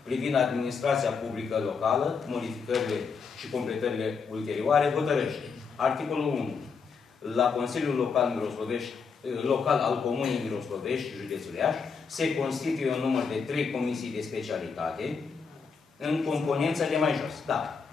privind administrația publică locală, modificările și completările ulterioare, hotărăște. Articolul 1. La Consiliul Local, Miroslovești, local al Comunii Miroslovești, județul Iași, se constituie un număr de trei comisii de specialitate în componența de mai jos. Da.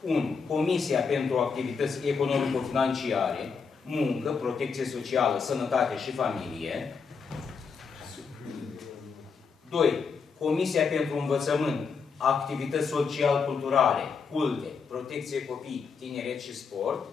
1. Comisia pentru activități economico-financiare, muncă, protecție socială, sănătate și familie. 2. Comisia pentru învățământ, activități social-culturale, culte, protecție copii, tineret și sport.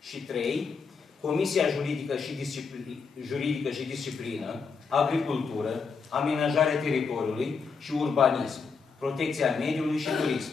Și 3. Comisia juridică și, discipli, juridică și disciplină, agricultură, amenajarea teritoriului și urbanism, protecția mediului și turism.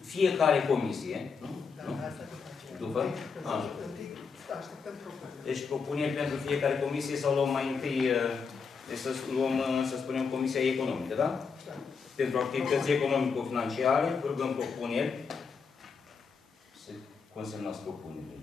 Fiecare comisie, nu? Da, nu? asta după aceea. După? Așa. Întâi, da, așteptăm propuneri. Deci propuneri pentru fiecare comisie sau luăm mai întâi, uh, deci să luăm, uh, să spunem, Comisia Economică, da? Da. Pentru activități economico-financiare, rugăm propuneri. Să consemnați propunerile.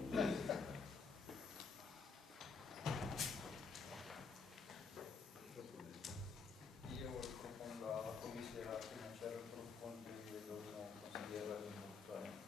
Eu îl propun la Comisia Financiară, propun pe domnul consilier din București.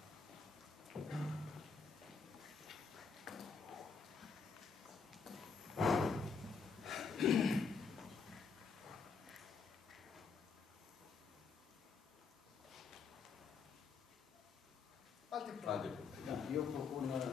Alte propuneri. Alte Da, eu propun uh,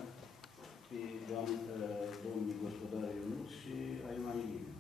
pe doamn, uh, domnii gospodar Ionuț și Aiman Iliu.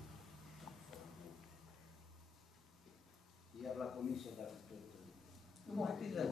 Iar la comisie, dacă tot... uh, Nu mai piză.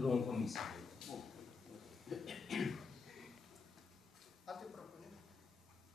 Luăm comisie. Alte propuneri?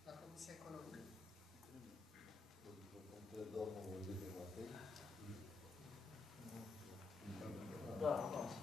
La Comisia Economică. Da, da, să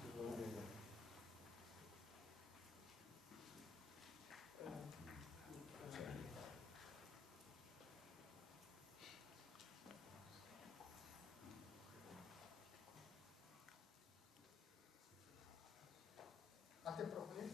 Alte propuneri?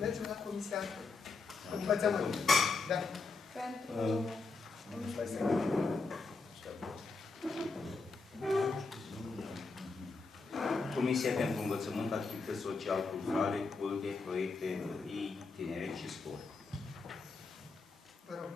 Mergem la Comisia Învățământ. Da. Pentru... Uh, Comisia pentru Învățământ, Activități Social-Culturale, Culte, Proiecte, Copii, Tineret și Sport. Vă rog.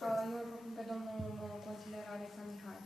Uh, Eu îl propun pe domnul uh, consilier Alexa Mihai.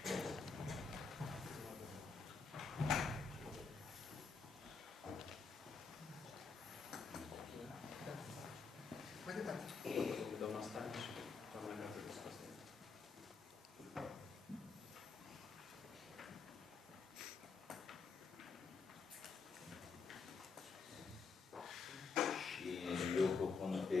Doamna, pe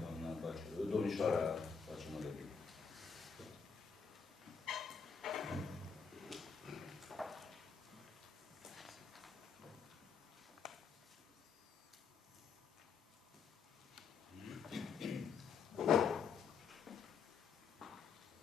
doamna Baciu, domnișoara Baciu Mălădiu.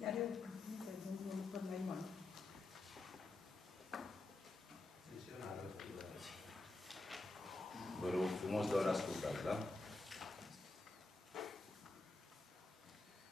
Iar eu, nu cred, nu nu văd mai mult. Vă rog frumos doar ascultați, da?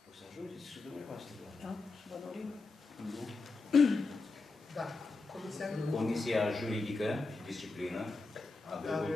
O să ajungeți și dumneavoastră. Da? Și vă dorim. Da, comisia... Comisia Juridică și Disciplină a Dar, avut...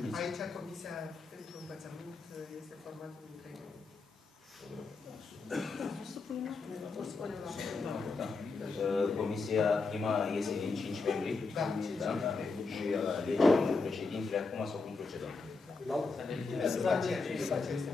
uh, aici Comisia pentru Învățământ uh, este formată din trei membri. Să punem la O spunem la Da. Uh, Comisia prima este din 5 membri. Da, Da. Și alegem președintele acum sau cum procedăm? După aceea, după aceea este.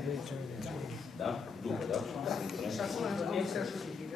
Da? După, da? Da. Și acum Comisia Juridică.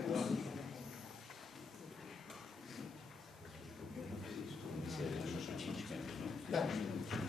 Comisia de 5 membri, nu? Da.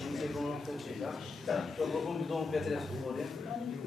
Comisia Economică și da? Da. Și o propun pe domnul Petrescu Florin.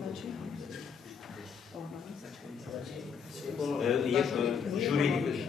La ce? Uh, E uh, juridică și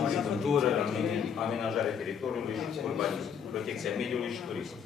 agricultură, amenajarea teritoriului și urbanism, protecția mediului și turism.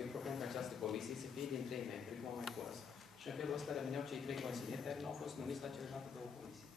Eu propun ca această comisie să fie din trei membri, cum am mai fost. Și în felul ăsta rămâneau cei trei consilieri care nu au fost numiți la celelalte două comisii.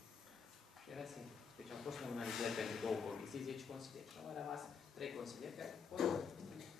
Și era simplu. Deci au fost nominalizări pentru două comisii, 10 consilieri. Și au mai rămas trei consilieri care au fost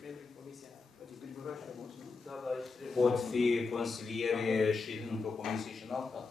membri în comisia Da, da, aici trebuie. Pot fi consiliere și într-o comisie și în alta?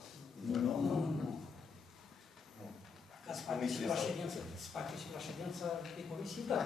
Ca să facă și la ședință, să facă și la ședință de comisie, da.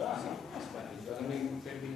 Da. Dar nu e termin.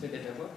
Sunteți de acord?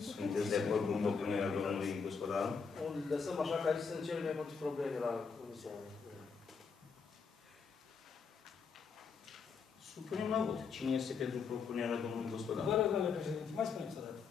Sunteți de acord cu propunerea domnului gospodar? O lăsăm așa că aici sunt cele mai multe probleme la comisia. Supunem la vot. Cine este pentru propunerea domnului gospodar? Vă rog, domnule președinte, mai spuneți o dată.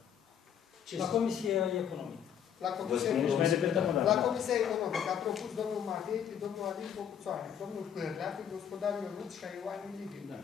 Ce La Comisia Economică. La Vă Comisia spuneți mai repede, La Comisia Economică a propus domnul Matei pe domnul Alin Pocuțoare, domnul Pârlea pe gospodarul Ionuț și a Ioan Liviu. Da.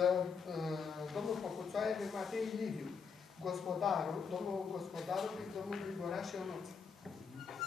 Uh, uh, Domnul Pocuțoare pe Matei Liviu. Gospodarul, domnul gospodarul pe domnul Grigoraș Ionuț.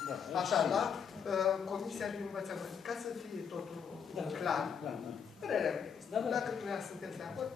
Da. Așa, la uh, Comisia de Învățământ. Ca să fie totul Da. clar. Da, da. Părerea mea este. Da, da. Dacă dumneavoastră sunteți de acord,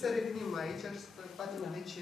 să revenim aici și să facem, deci,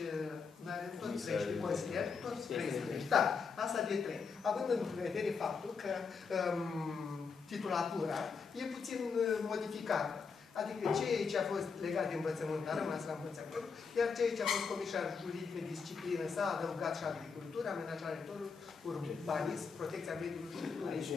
noi avem toți Comisia trei și de- consilieri, toți Este trei de sunt Da, asta de trei. Având în vedere faptul că um, titulatura e puțin uh, modificată. Adică ceea ce a fost legat de învățământ a rămas la învățământ, iar ceea ce a fost comisar juridic de disciplină s-a adăugat și agricultură, amenajarea teritoriului, urbanism, protecția mediului și turism.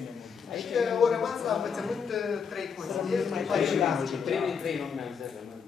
Aici Și uh, au rămas la învățământ uh, trei consilieri, mai după aceea Trei din trei nominalizări rămân.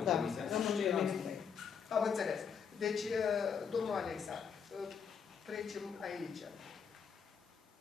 în Da, comisia asta. rămân Și cele ceilalți mai Am înțeles. Deci, uh, domnul Alexa, uh, trecem aici.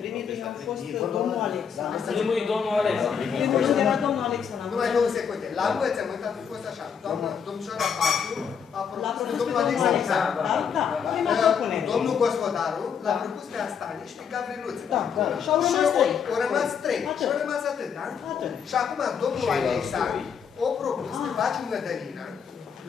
Primii doi au fost domnul Alexa. Primul e domnul Alex. Primul rând era domnul Alexa. la Numai două secunde. La învățământ a fost așa. Doamna, domnișoara Paciu a L-a propus pe propus pe domnul domnul Alexa. Alexa. Da, da, prima Uh, propunere. Domnul Gospodaru l-a Da. propus pe Astani și pe Gavriluță. Da, da. Și au rămas trei. Au rămas trei. Atât. Și au rămas atât, da? Atât. Și acum domnul Alexa o propus pe Baciu Mădălina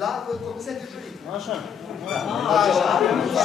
la Comisia de Juridică. Așa. Așa.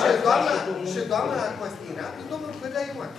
Și doamna, și doamna Costina pe domnul Pârlea Ioan.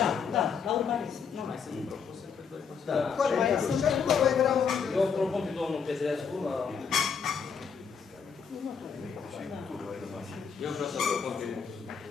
Da, da, la urbanism. Nu. Mai sunt propuse pe doi Da. consilieri. Corect. Și acum mai vreau... Eu propun pe domnul Petrescu la... Eu vreau să propun pe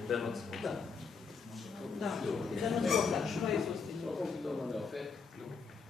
Bănuț. Da. Da, să nu ți și noi susținem.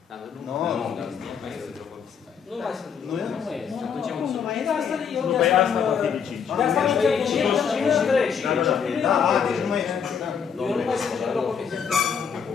Dar nu, Nu, nu, nu. nu mai este o comisie. Nu mai sunt. Nu e? Nu, Atunci nu, am nu înțeles. mai Da, asta este. eu Nu, de pe asta asta am, va fi uh, de 5. De asta am Deci, început. cinci, eu, cinci, uh, trei. Da, da, da. Da, a, deci nu mai e. Da. Eu nu mai sunt la comisie. Nu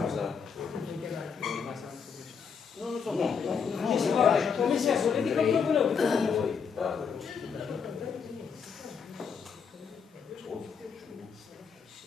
mai sunt Nu, nu Nu, Comisia juridică propune o doi, patru,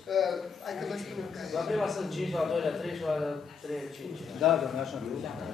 Uh, Hai că vă spun eu care. La prima sunt 5, la doilea 3 și la 3 5. Da, doamne, așa. Uh, Domnul... La Bogdan.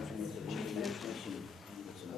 Sunt patru la Consiliu. nu,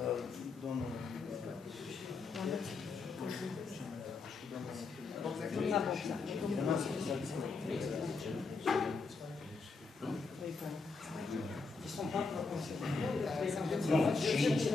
cinci,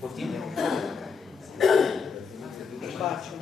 poftim? Baciu.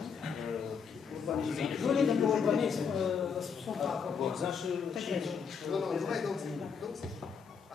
Jurii de pe urbanism uh, sunt patru. Bogdan și... Nu, nu, nu mai două zi. Două zi.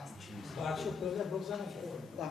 Asta. Baciu, Pârlea, Bogdan și Fiorel. Da.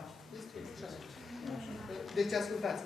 Deci ascultați.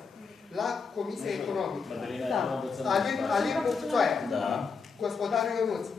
La Comisia Economică, Da. Alin, Alin Pupțoaia, Da. gospodarul Ionuț, uh,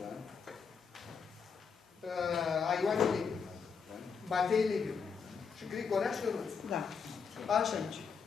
Aioane Liviu, Matei Liviu și Grigoraș Ionuț. Da. Așa.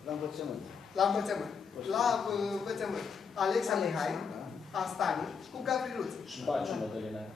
La învățământ. La învățământ. La uh, învățământ. Alexa Mihai, Astani și cu Gavriluț. Și Baciu, Mădălina. Mai două. 3. Și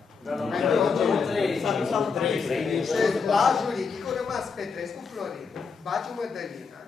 la juridic au rămas Petrescu Florin, Baciu Mădălina,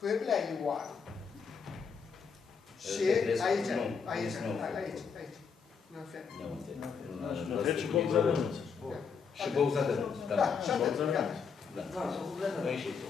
Pârlea Ioan. Și Petrescu, aici, nu, aici, nu. aici, aici. Nu, fel. Nu, trece cu Bogdan. Și Bogdan, Da, da. și atât, gata. Da. Noi și tu.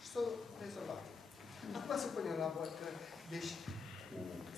Și s-o rezolvat. Acum să punem la vot. Deci,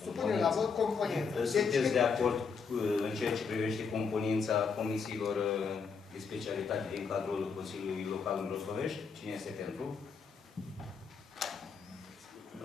să punem la vot componentă. Deci, Sunteți de acord uh, în ceea ce privește componența comisiilor uh, de specialitate din cadrul Consiliului Local în Roscovești? Cine este pentru?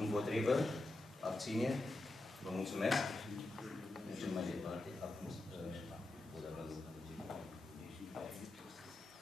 Împotrivă? Abține? Vă mulțumesc. Mergem mai departe. Acum,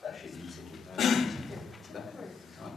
da, ședințe. Da.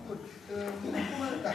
Bun. Uh, Acum, da,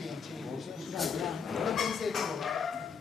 ca să știm cine La Comisia Economică.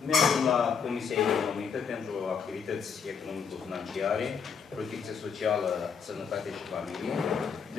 Mergem la Comisia Economică pentru activități economico-financiare, protecție socială, sănătate și familie.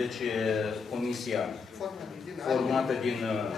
Deci, eh, comisia Formată din formată din uh,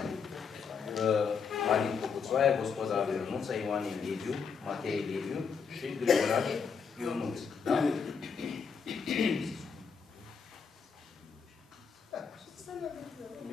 Alin Cucuțoaia, gospoda Ionuța, Ioane Liviu, Matei Liviu și Grigoraș Ionuț. Da?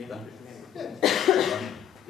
Da.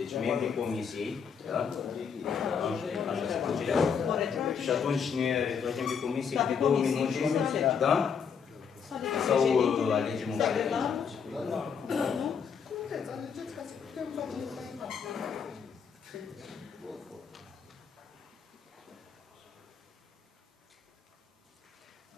Deci membrii comisiei, da? Așa se procedează. O retrage. Și atunci ne retragem de comisie Da, de pe două comisie minute, și să alegem. da? Să alegem Sau președintele. uh, alegem un Secretar. Nu? Cum vreți, alegeți ca să putem face mai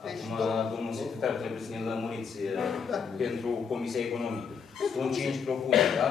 Deci, Acum, domnul secretar, trebuie să ne lămuriți uh, pentru Comisia Economică. Sunt cinci propuneri, da?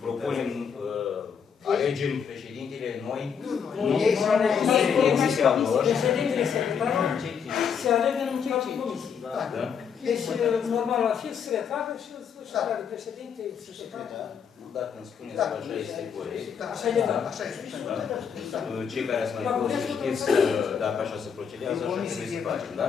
Uh, Propunem, uh, alegem președintele noi, Nu, nu ei sunt comisia lor, Președintele secretarul se alege în cadrul comisiei. da? Deci, normal, ar fi să se retragă și să Da. care președinte, secretar. Secretar, dacă îmi spuneți Da. că așa este corect, Da, Așa e de fapt. Așa este. da? Uh, Cei care ați mai La fost, Congresul știți Local. uh, dacă așa se procedează, așa trebuie să facem, da?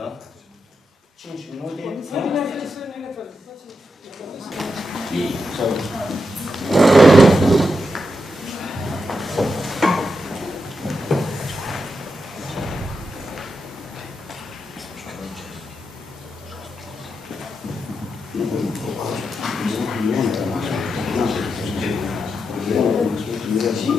Da? Cinci minute, Să nu? bine ar fi să ne retragem. Nu ei, sau...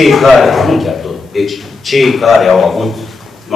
Cei care, nu chiar tot, deci cei care au avut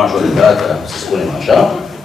majoritatea, să spunem așa,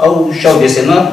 au, și-au desemnat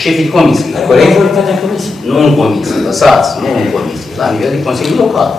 șefii de comisii, corect? Majoritatea comisiei. Nu în comisie, lăsați, nu în comisie, la nivel de Consiliu Local.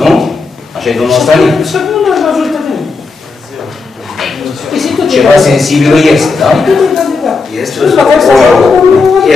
Nu? Așa e domnul Stanic. Și acum nu are majoritatea nu. Păi se tot Ceva sensibil este, da? Este, o,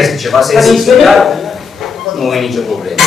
este ceva sensibil, dar nu e nicio problemă.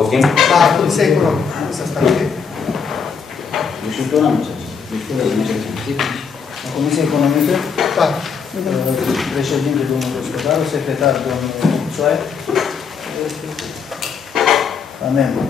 Poftim? La Comisia Economică, nu să stabilim. Eu și tu n-am înțeles. Deci tu ai înțeles. La Comisia Economică, Da. președinte domnul Gospodaru, secretar domnul Țoaie, ca membru.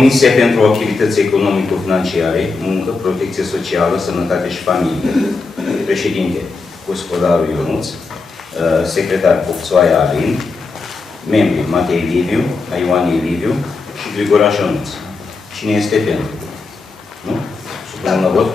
Comisia pentru Activități Economico-Financiare, Muncă, Protecție Socială, Sănătate și Familie. Președinte, Gospodarul Ionuț, uh, secretar Copțoaia Alin, membri Matei Liviu, Ioanie Liviu și Grigoraș Ionuț. Cine este pentru? Nu? Supunem la vot?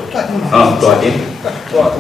Ah, toate? Toată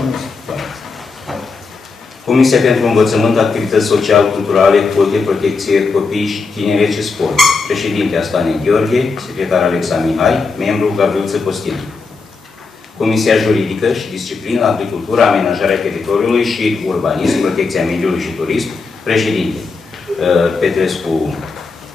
Comisia pentru Învățământ, Activități Social-Culturale, Culte, Protecție, Copii și Tineret și Sport. Președinte Astane Gheorghe, secretar Alexa Mihai, membru Gabriel Țăpostin. Comisia Juridică și Disciplină, Agricultură, Amenajarea Teritoriului și Urbanism, Protecția Mediului și Turism. Președinte uh, Petrescu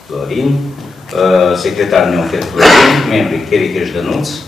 Florin, uh, secretar Neofer Florin, membri Cheri Cheșdănuț, uh,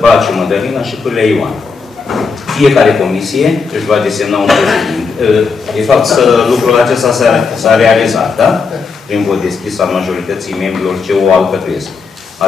Baciu Mădălina și Pârlea Ioan. Fiecare comisie își va desemna un președinte. De fapt, să- lucrul acesta s-a- s-a realizat, da? Prin vot deschis al majorității membrilor ce o alcătuiesc.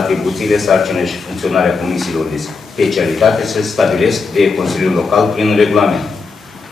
Atribuțiile, sarcinile și funcționarea comisiilor de specialitate se stabilesc de Consiliul Local prin regulament.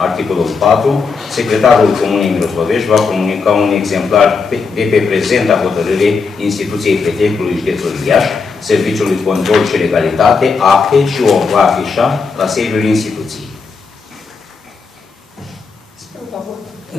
Articolul 4. Secretarul Comunei Miroslovești va comunica un exemplar pe- de pe prezenta hotărâre instituției prefectului județul Iași, Serviciului Control și Legalitate, acte și o va afișa la sediul instituției.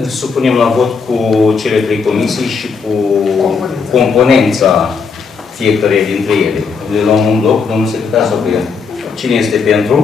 Supunem la vot cu cele trei comisii și cu componența fiecare dintre ele. Le luăm un bloc, domnul secretar sau pe el? Cine este pentru?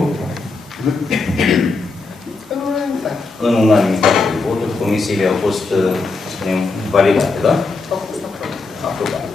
În unanimitate. În unanimitate de voturi, comisiile au fost, uh, să spunem, validate, da? Au fost aprobate. Aprobate.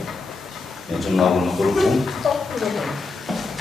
Mergem la următorul punct.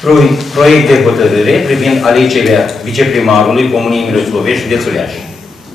Proiect, proiect de hotărâre privind alegerea viceprimarului Comunei Miroslovești, județul Iași.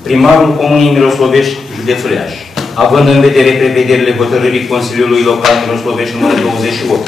Primarul Comunei Miroslovești, județul Iași, având în vedere prevederile hotărârii Consiliului Local Miroslovești numărul 28,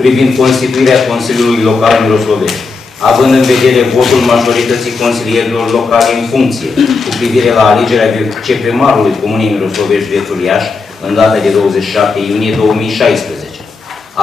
privind constituirea Consiliului Local Miroslovești, având în vedere votul majorității consilierilor locale în funcție cu privire la alegerea viceprimarului Comunei Miroslovești, județul Iași, în data de 27 iunie 2016,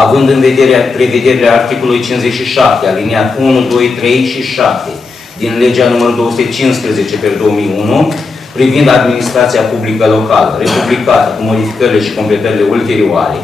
având în vedere prevederile articolului 57, aliniat 1, 2, 3 și 7 din legea numărul 215 pe 2001, privind administrația publică locală, republicată, cu modificările și completările ulterioare,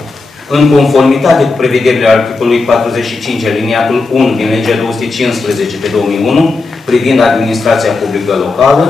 în conformitate cu prevederile articolului 45 aliniatul 1 din legea 215 pe 2001 privind administrația publică locală,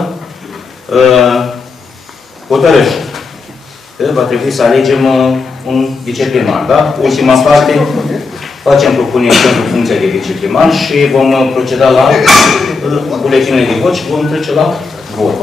uh, hotărăște că va trebui să alegem uh, un viceprimar, da? Ultima parte, facem propuneri pentru funcția de viceprimar și vom uh, proceda la buletinele de vot și vom trece la vot.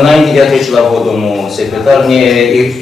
Înainte de a trece la vot, domnul secretar, ne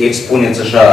expuneți așa,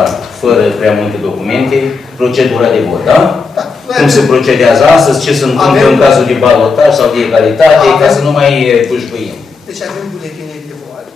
fără prea multe documente, procedura de vot, da? Da. Cum se procedează astăzi, ce se întâmplă în cazul de balotaj sau de egalitate, ca să nu mai pușpăim. Deci avem buletine de vot.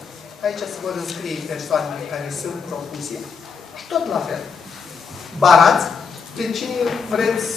Aici se vor înscrie persoanele care sunt propuse și tot la fel. Barați pe cine vreți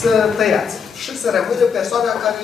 să tăiați și să rămână persoana care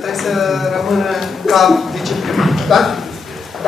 trebuie să rămână ca viceprimar. Da?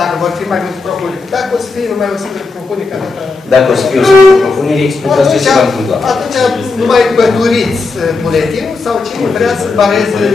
Dacă vor fi mai multe propuneri. Dacă o să fie numai o singură propunere ca data... Dacă o să fie o singură propunere, explicați ce se va întâmpla. Atunci nu mai păduriți buletinul sau cine vrea să bareze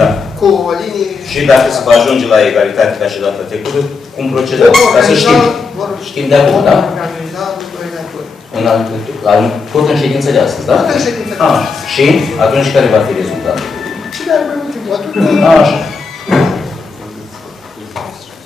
da. cu o linie... Și dacă se va ajunge la egalitate ca și data trecută, cum procedăm? Ca să știm. Știm de acum, da? În alt, tot în ședință de astăzi, da? Tot în ședință de astăzi. Și atunci care va fi rezultatul? Cine are mai multe voturi? Așa.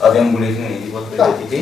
Avem buletinele de vot pregătite.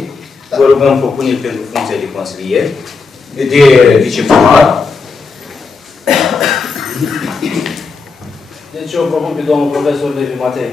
Da. Vă rugăm propuneri pentru funcția de consilier, de viceprimar. Deci eu propun pe domnul profesor Levi Matei.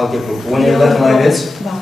Alte propuneri, dacă mai aveți? Da.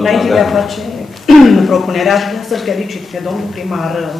Înainte de a face propunerea, aș vrea să-l felicit pe domnul primar uh,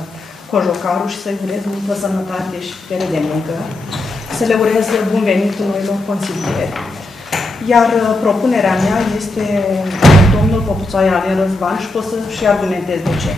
Cojocaru și să-i urez multă sănătate și putere de muncă, să le urez bun venit noilor consilieri. Iar uh, propunerea mea este domnul Popuțoaia Alen Răzvan și pot să-și argumentez de ce.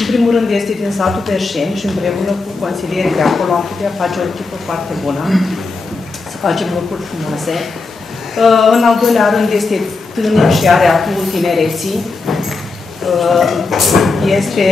În primul rând este din satul Perșeni și împreună cu consilierii de acolo am putea face o echipă foarte bună, să facem lucruri frumoase. Uh, în al doilea rând este tânăr și are atul tinereții. Uh, este,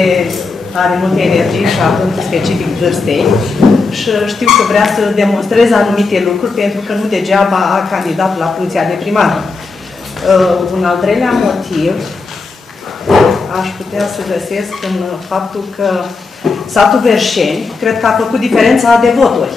are multă energie și având specific vârstei și știu că vrea să demonstreze anumite lucruri pentru că nu degeaba a candidat la funcția de primar. Uh, un al treilea motiv aș putea să găsesc în faptul că satul Verșeni, cred că a făcut diferența de voturi.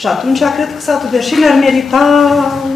Și atunci cred că satul Verșeni ar merita un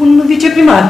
viceprimar.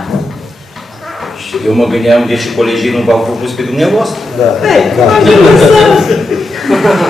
Și eu mă gândeam, deși colegii nu v-au propus pe dumneavoastră. Da. Ei, da. am să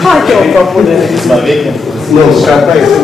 fac eu o propunere. Nu, gata, este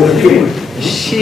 Și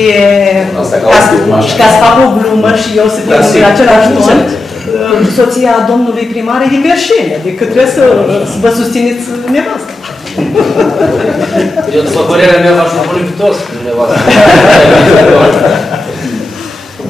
ca, și ca să fac o glumă și eu să fiu în același ton, soția domnului primar e din Verșeni, adică trebuie să, să vă susțineți nevastă. Eu, după părerea mea, v-aș propune pe toți dumneavoastră.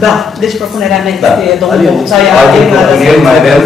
Da, deci propunerea mea Da. este domnul Buțaia. Alte propuneri mai avem?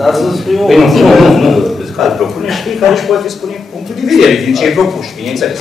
Dar să scriu... Păi nu, nu, nu, nu. Deci alte propuneri și fiecare își poate spune punctul de vedere din ce ai propuși, bineînțeles.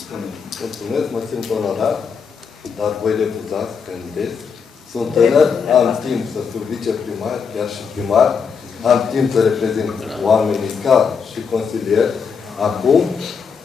Spune. Mulțumesc, mă simt onorat, dar voi refuza să candidez. Sunt tânăr, am timp să fiu viceprimar, chiar și primar, am timp să reprezint oamenii ca și consilier, acum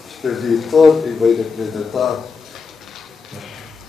și pe viitor îi voi reprezenta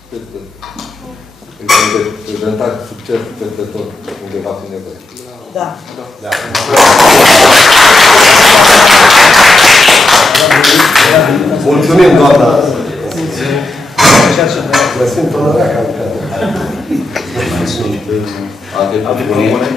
peste, îi voi reprezenta cu succes peste tot unde va fi nevoie. Da. Da. Mulțumim, doamna! Vă simt onorat că am Mai sunt alte propuneri?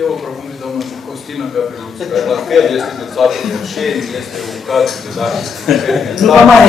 Eu o propun de domnul Costin Gabrielus, care la fel este de țară Verșeni, este un caz de dat. Nu vă mai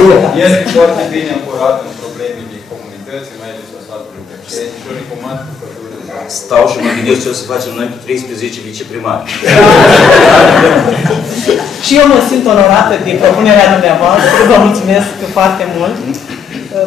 Este foarte bine ancorat în problemele comunității, mai ales a satului Verșeni și o recomand cu căldură. Stau și mă gândesc ce o să facem noi cu 13 viceprimari. Și eu mă simt onorată din propunerea dumneavoastră, vă mulțumesc foarte mult,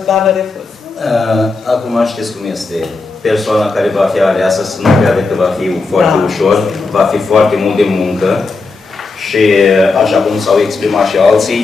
dar refuz. Uh, Acum știți cum este. Persoana care va fi aleasă să nu creadă că va fi foarte Da. ușor, va fi foarte mult de muncă și așa cum s-au exprimat și alții,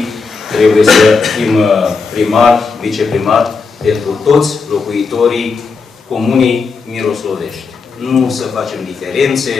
trebuie să fim uh, primar, viceprimar pentru toți locuitorii comunei Miroslovești. nu să facem diferențe,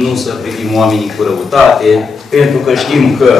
nu să privim oamenii cu răutate, pentru că știm că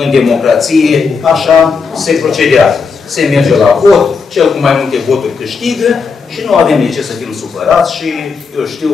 în democrație așa se procedează. Se merge la vot, cel cu mai multe voturi câștigă și nu avem de ce să fim supărați și, eu știu,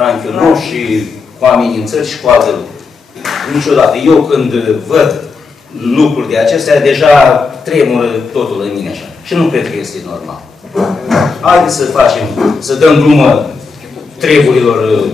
ranchionoși și cu amenințări și cu alte lucruri. Niciodată. Eu când văd lucruri de acestea, deja tremură totul în mine așa. Și nu cred că este normal. Haideți să facem, să dăm drumă treburilor uh,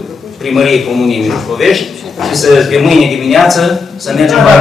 primăriei Comunei Miroșcovești și să, de mâine dimineață, să mergem la...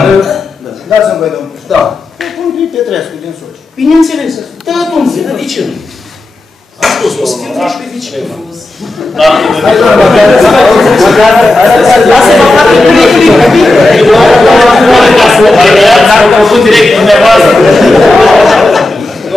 Dați-mi voi, domnul. Da. Pe Pântrii Petrescu din Soci. Bineînțeles. Da, domnule, dar de ce nu? Am spus, o să fim treci pe vicină. Da. Lasă-mă fac Dacă au făcut direct dumneavoastră.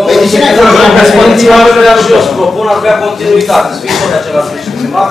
Păi de ce n-ai făcut? Răspundeți oamenilor și eu, propun a avea continuitate, să fie tot același primat.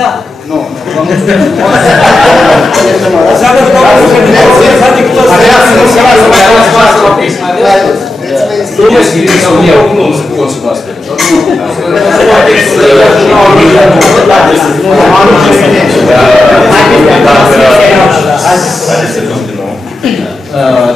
Da. Nu, vă mulțumesc. Înseamnă că doamna să adică toți să mai aveți față la pix, mai aveți? Nu mă scrieți sau eu, nu se consumă asta.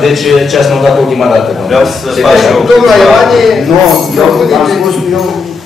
Deci, ce ați notat ultima dată? Vreau să fac eu... Domnul Ioane, Nu, eu propune am pe- spus, eu...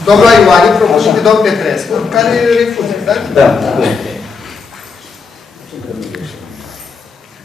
domnul Ioane propune pe domnul Petrescu, care refuză, da? Da.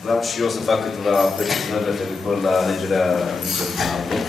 Vreau și eu să fac câteva precizări referitor la alegerea viceprimarului.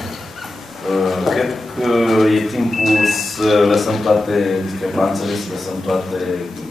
Uh, Cred că e timpul să lăsăm toate discrepanțele, să lăsăm toate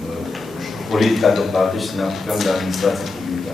uh, politica deoparte și să ne apucăm de administrație publică.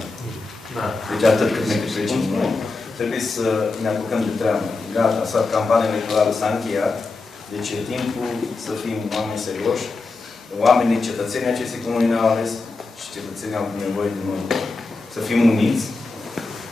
Deci atât cât ne câștigăm, nu. Trebuie să ne apucăm de treabă. Gata, s-a campania electorală s-a încheiat. Deci e timpul să fim oameni serioși, oamenii, cetățenii acestei comuni ne-au ales și cetățenii au nevoie de noi să fim uniți,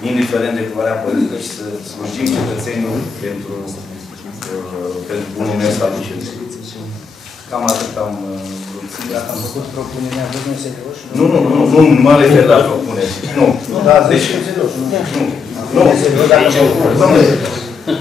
indiferent de culoarea politică și să slujim cetățenilor pentru, uh, pentru bunul nostru al Cam atât am uh, vrut să Dacă am făcut propunerea, vă nu serios? Nu, nu, nu, nu mă refer la propuneri. Nu. Da, Deci, zici serios, nu? nu. Nu, serios, dacă Deci, am făcut. domnule,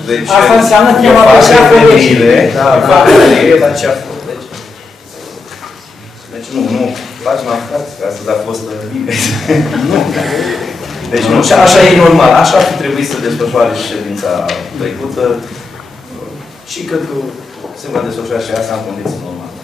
deci, Asta înseamnă că eu m-am fac apășat pe referire, Da, eu fac referire la ce a fost. Deci, deci nu, nu, faci mai frate, că astăzi a fost uh, bine. Nu. Deci nu, și așa e normal, așa ar fi trebuit să desfășoare și ședința trecută și cred că se va desfășura și asta în condiții normale.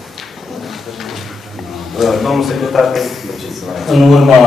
Uh, Domnul secretar, de ce să mai... În urma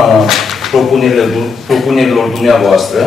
propunerilor, propunerilor dumneavoastră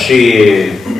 și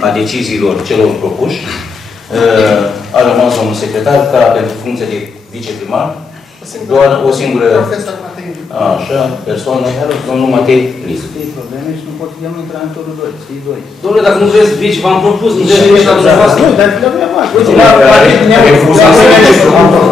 a deciziilor celor propuși, uh, a rămas domnul secretar ca pentru funcție de viceprimar, doar o singură Profesor Matei. Așa, persoană, domnul Matei Lis. Știi probleme și nu pot fi nu intra în turul 2, știi 2. Domnule, dacă nu vreți vici, v-am propus, nu vreți nimic la dumneavoastră. Nu, dar la dumneavoastră. Uite, La- la- la- la- ne-am- Refuzăm să mergem.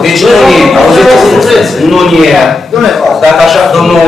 Deci nu e, auziți, nu e, Domnule, dacă așa, domnul,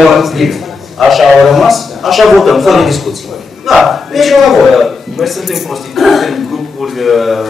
așa au rămas, așa votăm, fără discuții. Da, deci eu voi. Noi suntem constituiți în grupuri, uh,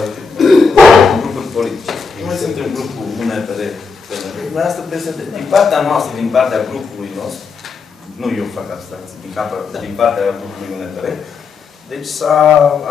grupuri politice. Noi suntem grupul UNPR, noi asta PSD. Din partea noastră, din partea grupului nostru, nu eu fac abstracție, din, capa, din partea grupului UNPR, deci s-a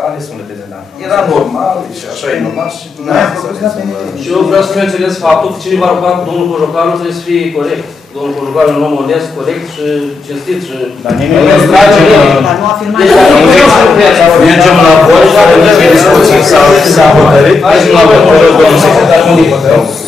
ales un reprezentant. Era normal și așa e normal și dumneavoastră să ales un Și eu vreau să menționez faptul că cine va ruga cu domnul Cojocaru trebuie să fie corect. Domnul Cojocaru e un om onest, corect și cinstit și... Dar nimeni nu nu strage nimeni. Dar nu afirma Deci, dacă nu vreți să lucrezi, Mergem la vot, fără nici discuții, s-a s-a hotărât, mergem la vot, fără domnul secretar, unde e hotărât?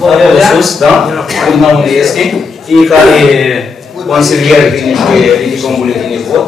Acolo sus, da? Urma unde este, fiecare consilier vine și ridică un buletin de vot.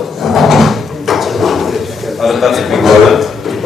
Arătați pe goală.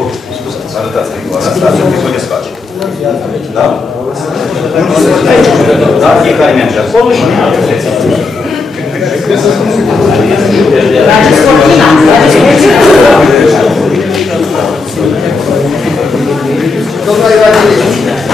Oh, scuzați, arătați pe goală. Asta se poate face. Da? Da, fiecare merge acolo și Mergeți cortina, mergeți cortina. Domnul Ioane,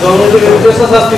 To jest na nas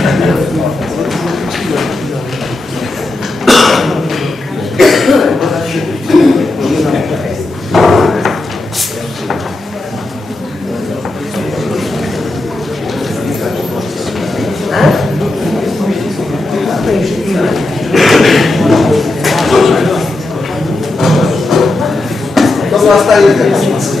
Dobra, staje teraz.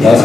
nossa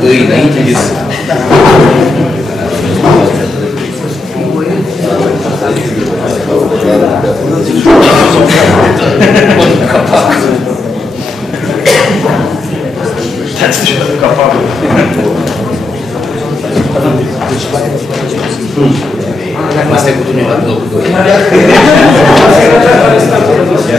Doidinho disso. Tá desejando o. Asta e cu dumneavoastră locul 2.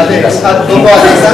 Alex, a- domnul Alexa?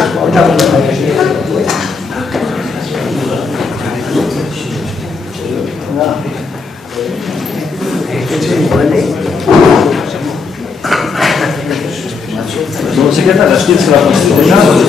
Domnul secretar, dar știți că la Consiliul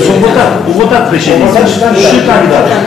s-au votat, au votat președinții și candidatul.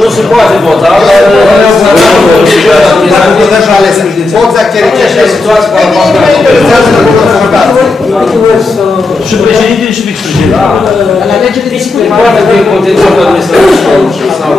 Nu se poate vota, dar... Dacă votăm și ales, Boxa Chericești, pe mine nu mă interesează că nu votați. Și președintele și vicepreședintele. La legile discuții. Poate fi contencios administrativ sau...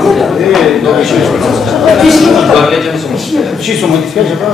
Doar legea nu se Și s-o modificat ceva?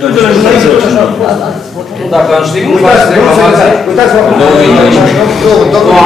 Tot de la jurnalistă. Dacă am ști cum faci reclamația... Uitați-vă acum. Nu, Domnul,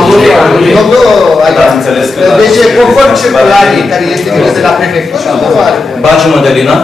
domnul, Ați înțeles că... deci conform circularii care este trimis de la prefectură, nu are voie. Baci Mădălina?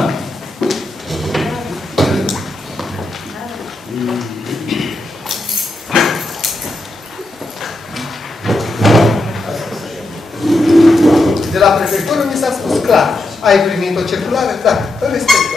De la prefectură mi s-a spus clar. Ai primit o circulare? Da. Îl respectă.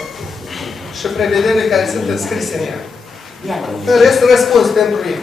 Și prevederile care sunt înscrise în ea. În rest, răspuns pentru ei.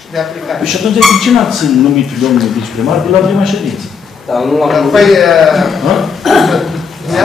Și de aplicare. Și atunci de ce n-ați numit domnul viceprimar de la prima ședință? Dar nu l-am Păi, uh,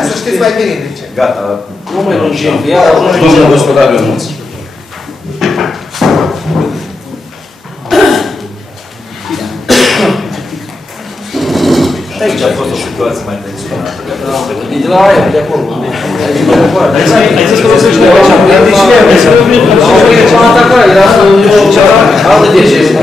să știți mai bine de ce. Gata. Nu mai lungim, ia Domnul gospodar Ionuț. Și aici a fost o situație mai tensionată. E de la aia, de acolo. Aici mai departe. Ai zis că o să-și dea așa. Ce am atacat, era altă decizie.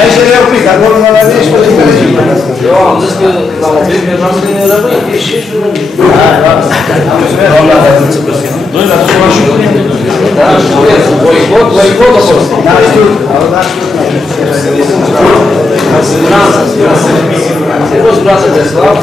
Aici e un pic, acolo nu la nici pe Eu am zis că la un pic mergeam să ne rămâi. Doamna Danuță Costin. Noi la tot și cu Da, știu, boicot, boicot a fost. Da, știu, da, știu. Siguranță, siguranță. Se fost siguranță de slav.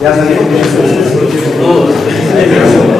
Nu,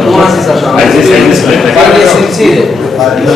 nu am zis așa. Ai zis, ai zis, ai zis. Par nesimțire.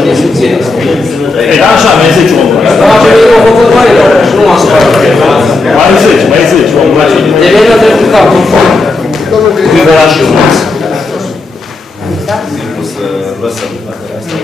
Nesimțire. Da, așa, mai zici omul. Da, pe mine m-a făcut mai rău și nu m-am supărat. Mai zici, mai zici, omul place. De mine a trecut capul. Cuibăra și Ionuț. Simplu să lăsăm partea asta.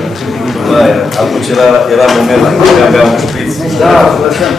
Da, atunci era, era momentul în care aveam un șpriț. Da,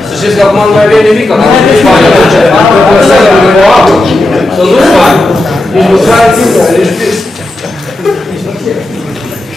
să știți că acum nu mai avem nimic, acum nu mai bani atunci. Trebuie să avem o apă, să nu-ți bani. Nici lucrare timpul, nici fix.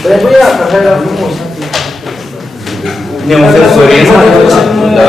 Trebuia, că așa era frumos. Ne ofer Sorin. Da.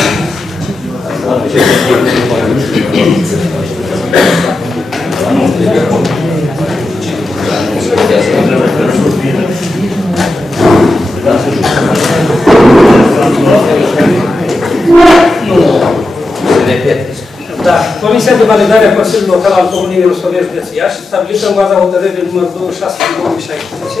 Stabilită în baza hotărârii numărul 26 din 2016,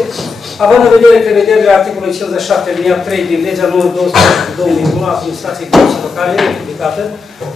având în vedere prevederile articolului 57 linia 3 din legea numărul 12 din 2001 a administrației publice locale publicată,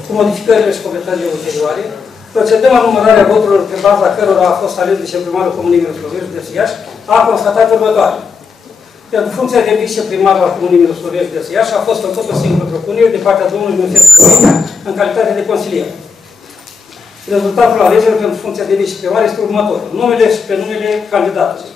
cu modificările și completările ulterioare, procedăm la numărarea voturilor pe baza cărora a fost ales viceprimarul Comunei Mirosovești județul Iași, a constatat următoare. Pentru funcția de viceprimar al Comunei Mirosovești județul Iași a fost făcută o singură propunere de partea domnului Dumnezeu în calitate de consilier. Rezultatul alegerilor pentru funcția de viceprimar este următor. Numele și pe numele candidatului.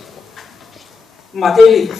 Matei Lic.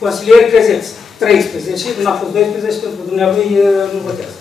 Consilier Crezeț. 13. N-a fost 12 pentru că dumnealui eh, nu votează.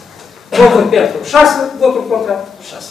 Voturi pentru 6, voturi contra 6.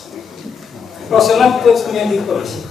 O să nu toți cum e din comisie.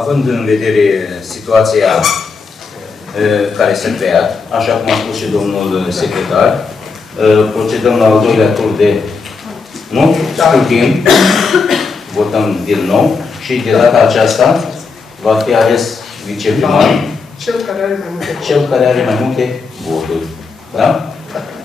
Având în vedere situația e, care s-a creat, așa cum a spus și domnul secretar, e, procedăm la al doilea tur de nu? Scrutin. Votăm din nou și de data aceasta va fi ales viceprimar, Cel care are mai multe cel care are mai multe voturi. Da?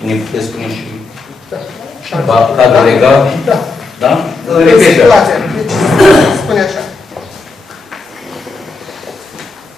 Ne puteți spune și ba, cadrul legal? Da. Da? Repetă. Repetă. Situația. Deci, spune așa.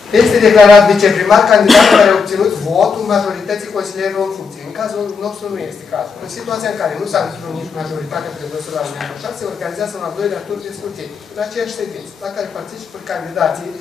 Este declarat viceprimar candidatul care a obținut votul majorității consilierilor în funcție. În cazul nostru nu este cazul. În situația în care nu s-a întrunit majoritatea prevăzută la alineatul 6, se organizează un al doilea tur de scrutin, în aceeași ședință, la care participă candidații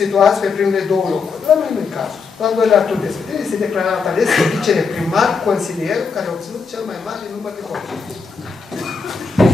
situați pe primele două locuri. La noi nu e cazul. La al doilea tur de scrutin este declarat ales viceprimar consilier care a obținut cel mai mare număr de voturi.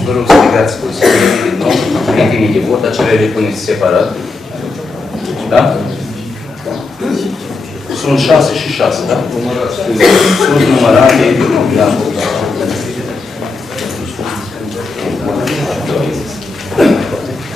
Vă rog să legați consilierii din nou, prietenii de vot, acelea le puneți separat. Da? Sunt șase și șase, da? Sunt numărate. Da.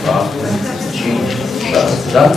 Patru, cinci, șase, da?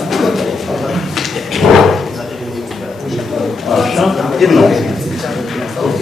Așa, din nou.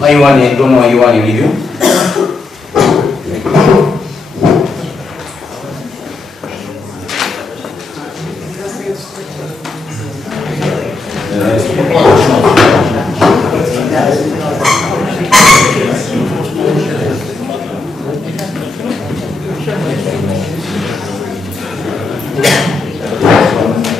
A Ioane, domnul Ioane Liviu.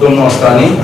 Domnul Ostani.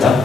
Da?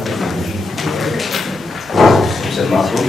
Observatul.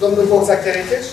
Domnul Boxa Cherecheș.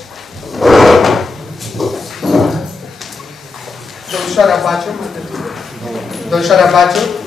Domnișoara Baciu. Domnișoara Baciu.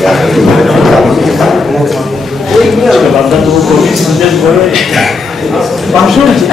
Că v-am dat un promis, sunteți voi. Ajunge.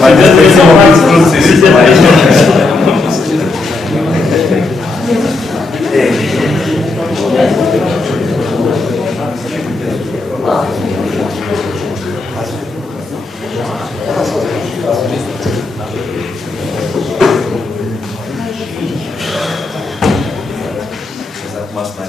Mai dă de să mă instrucții. Acum sunt mai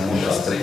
mult la 3.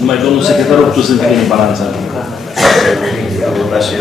Numai domnul secretar a putut să întâlni balanța.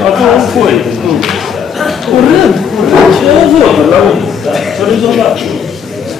Acolo un foi. nu. Curând, curând. Ce vorbă la unul? S-a rezolvat.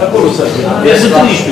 Acolo s-a rezolvat. Ia să triști.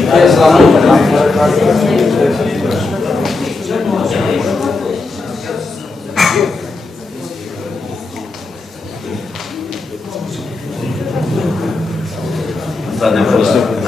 Într-adevăr,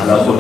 La fost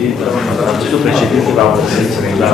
președinte, am ținut președinte la la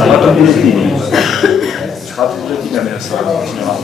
a luat un buletin. A luat un buletin a mea să cineva.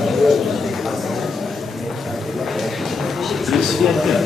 Trebuie să fie atent.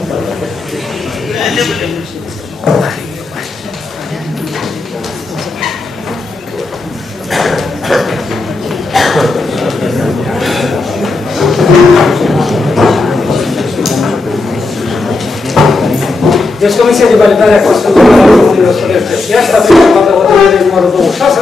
Deci Comisia de Validare a Constituției la Comunii Răsărește și Iași, a venit la hotărâre numărul 26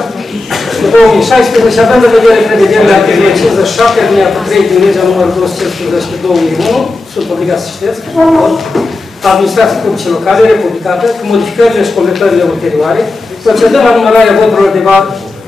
de 2016 și având în vedere prevederile articolului 57 alineatul 3 din legea numărul 250 pe 2001, sunt obligat să citesc, administrației publice locale republicată, cu modificările și completările ulterioare, procedând la numărarea voturilor de ba,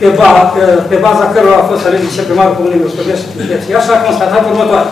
pe, ba, pe, pe baza cărora a fost ales viceprimarul Comunii Răsărește și Iași, a constatat următoare.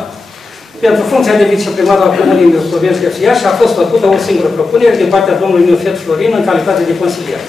Pentru funcția de viceprimar al Comunii Mirostovești de Iași a fost făcută o singură propunere din partea domnului Neofet Florin în calitate de consilier.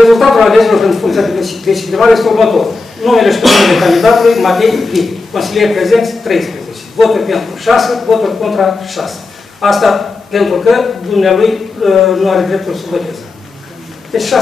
Rezultatul alegerilor pentru funcția de viceprimar este următor. Numele și numele candidatului Matei Liv. Consilier prezenți 13. Voturi pentru 6, voturi contra 6. Asta pentru că dumnealui uh, nu are dreptul să voteze. Deci 6-6.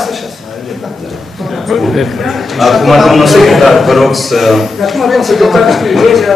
Acum, domnul secretar, vă rog să... Acum avem secretar și legea.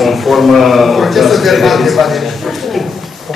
Conform... Procesul verbal de validare.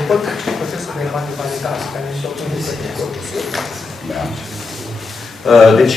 pot și procesul verbal de validare care este obținut Da. Uh, Deci,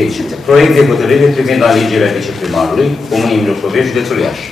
deci, proiect de hotărâre privind alegerea viceprimarului Comunii Miroslovești, județul Iași.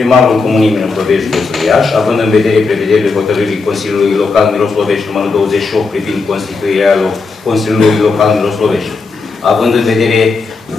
Primarul Comunii Miroslovești, județul Iași, având în vedere prevederile hotărârii Consiliului Local Miroslovești numărul 28 privind constituirea lo- Consiliului Local Miroslovești, având în vedere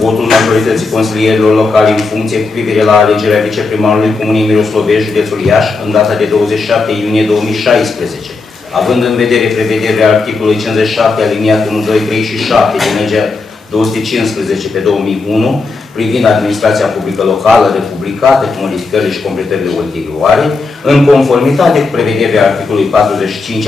votul majorității consilierilor locali în funcție cu privire la alegerea viceprimarului Comunii Miroslovești, județul Iași, în data de 27 iunie 2016, având în vedere prevederea articolului 57 aliniat 1, 2, 3 și 7 din legea 215 pe 2001 privind administrația publică locală republicată cu modificările și completările ulterioare, în conformitate cu prevederea articolului 45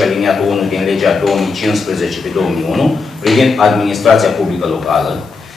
aliniatul 1 din legea 2015 pe 2001 privind administrația publică locală,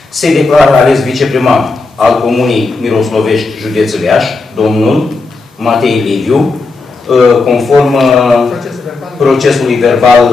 se declară ales viceprimar al Comunii Miroslovești, județul Iași, domnul Matei Liviu, uh, conform uh, procesului verbal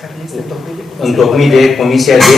uh, întocmit de Comisia de,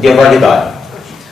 de Validare.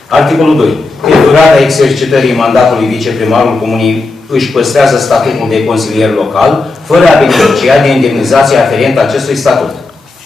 Articolul 2. Pe durata exercitării mandatului viceprimarul Comunii își păstrează statutul de consilier local, fără a beneficia de indemnizație aferentă acestui statut.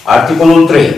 Articolul 3.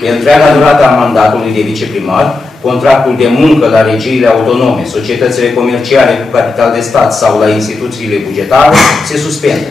Pe întreaga durată a mandatului de viceprimar, contractul de muncă la regiile autonome, societățile comerciale cu capital de stat sau la instituțiile bugetare se suspendă.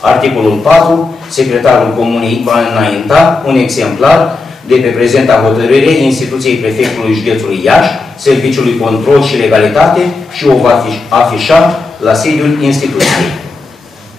Articolul 4. Secretarul Comunei va înainta un exemplar de pe prezenta hotărâre instituției prefectului județului Iași, Serviciului Control și Legalitate și o va fi- afișa la sediul instituției.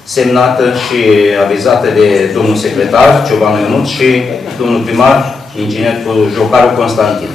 Semnată și avizată de domnul secretar Ciobanu Ionut și domnul primar, inginer Jocaru Constantin.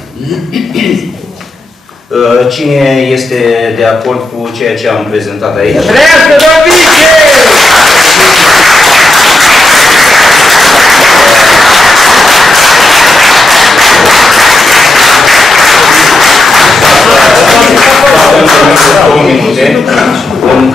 Uh, Cine este de acord cu ceea ce am prezentat aici? Trească, domn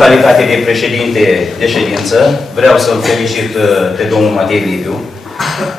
calitate de președinte de ședință, vreau să-l felicit uh, pe domnul Matei Liviu.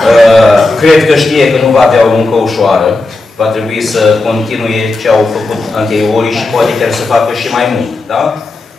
Uh, Cred că știe că nu va avea o muncă ușoară, va trebui să continue ce au făcut anteriorii și poate chiar să facă și mai mult. Da?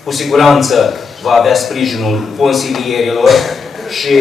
Cu siguranță va avea sprijinul consilierilor și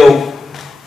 eu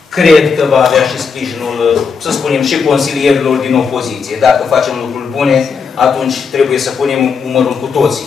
cred că va avea și sprijinul, să spunem, și consilierilor din opoziție. Dacă facem lucruri bune, atunci trebuie să punem umărul cu toții.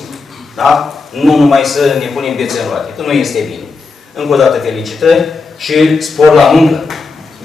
Da? Nu numai să ne punem bețe în roate, că nu este bine. Încă o dată felicitări și spor la muncă.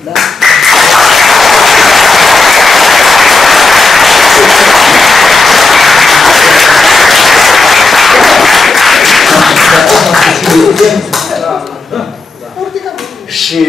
Da. Și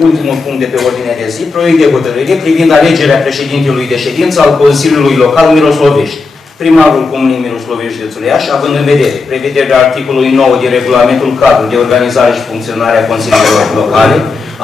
ultimul punct de pe ordinea de zi, proiect de hotărâre privind alegerea președintelui de ședință al Consiliului Local Miroslovești. Primarul Comunii Miroslovești de Iași, având în vedere prevederea articolului 9 din regulamentul cadru de organizare și funcționare a Consiliilor Locale,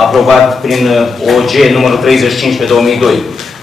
aprobat prin uh, OG numărul 35 pe 2002,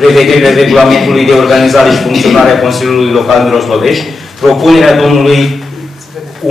prevederile regulamentului de organizare și funcționare a Consiliului Local Miroslovești, propunerea domnului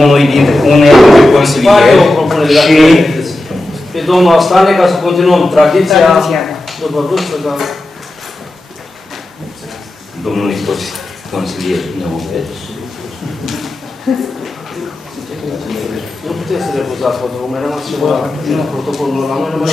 unui dintre unei dintre Face consilieri o propunere, dacă și permiteți. Pe domnul Astane, ca să continuăm tradiția, Tradiția, da. după vârstă, dar... domnului toți consilieri neovet. Nu puteți să refuzați, poate vom mai rămas ceva în protocolul la noi, nu mai rămas.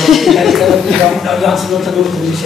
Vreau să notăm ultimul de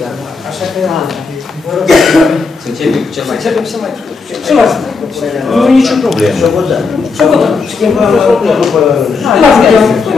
ședință. Așa că, vă rog, Să începem cu cel mai începem să mai... Ce mai sunt? Nu e nicio problemă. Și o votăm. Schimbăm după...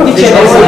Viceversa.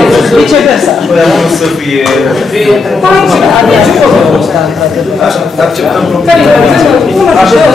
Viceversa. Nu să fie... Acceptăm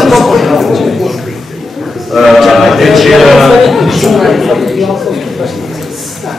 Uh, Deci,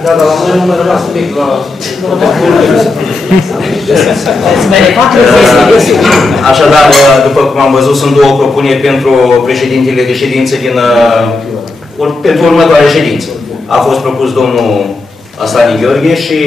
Da, dar la noi nu mai rămas nimic la... așadar, după cum am văzut, sunt două propuneri pentru președintele de ședință din, uh, ur- pentru următoarea ședință. A fost propus domnul Astani Gheorghe și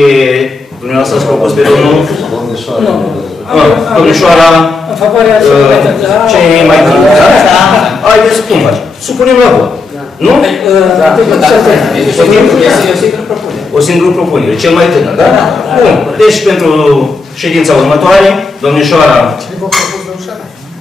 dumneavoastră ați propus pe domnul Ah, domnișoara În favoarea uh, ce e mai bine, da? Haideți, cum facem? Supunem la vot. Nu? Da, E o singură propunere. O singură propunere, cel mai tânăr, da? Bun. Deci pentru ședința următoare, domnișoara,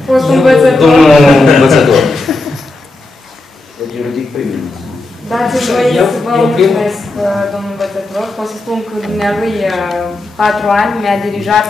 Fost învățător. domnul învățător. Deci eu ridic primul. Dați-mi Și voie eu- să vă eu primul- mulțumesc, uh, domnul învățător. Pot să spun că dumnealui uh, patru ani mi-a dirijat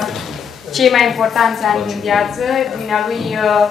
cei mai importanți ani din viață. Dumnealui uh,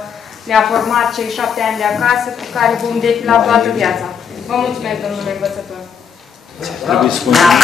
mi-a format cei șapte ani de acasă cu care vom defila toată viața. Vă mulțumesc, domnule învățător. Trebuie să continuăm.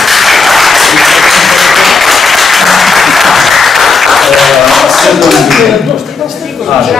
Așa,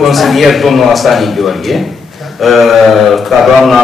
consilier domnul Astani Gheorghe, uh, ca doamna,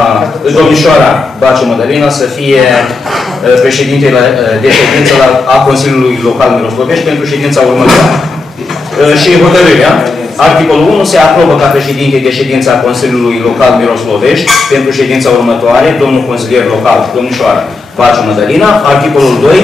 domnișoara Baciu Mădălina să fie uh, președinte la- uh, de ședință la, a Consiliului Local Miroslovești pentru ședința următoare. Uh, Și hotărârea, articolul 1 se aprobă ca președinte de ședință a Consiliului Local Miroslovești pentru ședința următoare, domnul consilier local, domnișoara Baciu Mădălina. Articolul 2,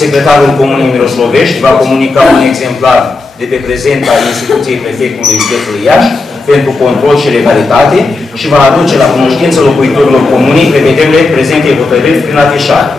secretarul Comunei Miroslovești va comunica un exemplar de pe prezenta instituției prefectului județului Iași pentru control și legalitate și va aduce la cunoștință locuitorilor comunii prevederile prezentei hotărâri prin afișare.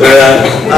Uh,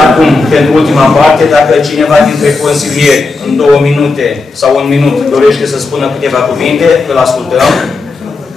Acum, pentru ultima parte, dacă cineva dintre consilieri în două minute sau un minut dorește să spună câteva cuvinte, îl ascultăm,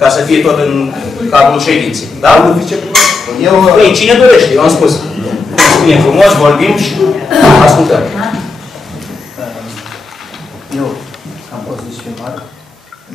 ca să fie tot în cadrul ședinței. Da? Eu, Păi, cine dorește? Eu am spus. Spunem frumos, vorbim și ascultăm. eu am fost viceprimar,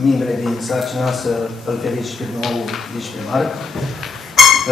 mie revin sarcina să îl felicit pe nou viceprimar.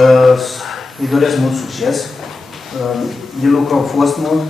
Uh, Îi doresc mult succes. Uh, De lucru au fost mult,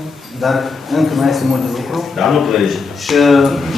dar încă mai este mult de lucru. Dar nu pleci. Și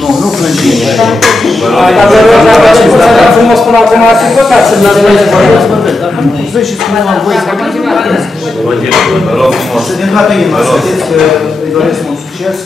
nu, nu plângim. Dar vă rog, dacă ați spus așa frumos până acum, ați votat să dați mai Zici și cum am voie să Vă rog frumos. Să din toată inima, Vă să rog. vedeți că îi doresc mult succes,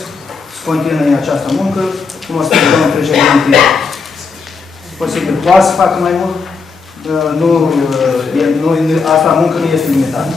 să continue această muncă, cum o spune domnul președinte, posibil poate să facă mai mult, uh, nu, uh, e- nu, asta muncă nu este limitată.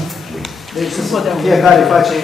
Deci să fiecare face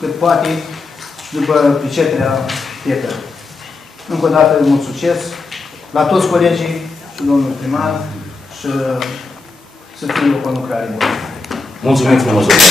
cât poate și după priceperea fiecare. Încă o dată mult succes la toți colegii și domnul primar și uh, să fie o conlucrare bună. Mulțumim frumos, domnule.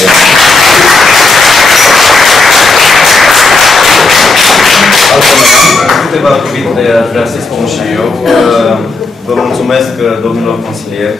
Câteva cuvinte aș vrea să spun și eu. Uh, Vă mulțumesc, uh, domnilor consilieri.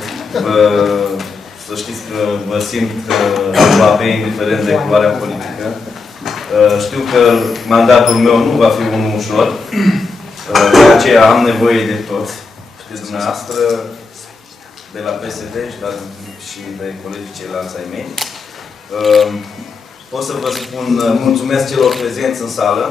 Vă- Să știți că mă simt uh, aproape indiferent de culoarea politică. Uh, Știu că mandatul meu nu va fi unul ușor. Uh, De aceea am nevoie de toți. Știți dumneavoastră, de la PSD și, la, și de colegii ceilalți ai mei. Uh, Pot să vă spun uh, mulțumesc celor prezenți în sală.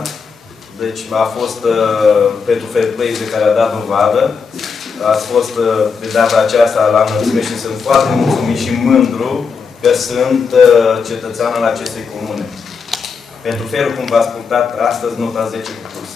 Deci a fost uh, pentru fair play de care a dat dovadă. Ați fost uh, de data aceasta la înălțime și sunt foarte mulțumit și mândru că sunt uh, cetățean al acestei comune. Pentru felul cum v-ați purtat astăzi nota 10 cu plus.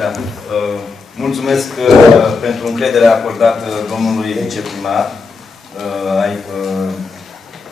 Da. Uh, Mulțumesc uh, pentru încrederea acordată domnului viceprimar uh, ai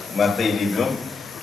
uh, Matei Liviu.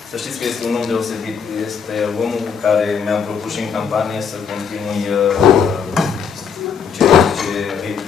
Să știți că este un om deosebit. Este omul cu care mi-am propus și în campanie să continui uh, ceea ce,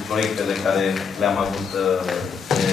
proiectele care le-am avut uh, pe,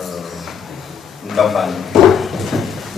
uh, în campanie.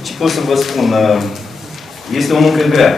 Și pot să vă spun, uh, este o muncă grea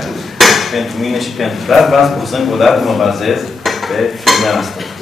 pentru mine și pentru dar v-am spus încă o dată, mă bazez pe dumneavoastră.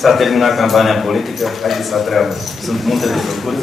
S-a terminat campania politică, haideți la treabă. Sunt multe de făcut,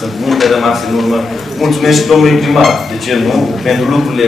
sunt multe rămase în urmă. Mulțumesc și domnului primar, de ce nu, pentru lucrurile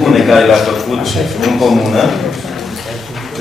bune care le-a făcut în comună.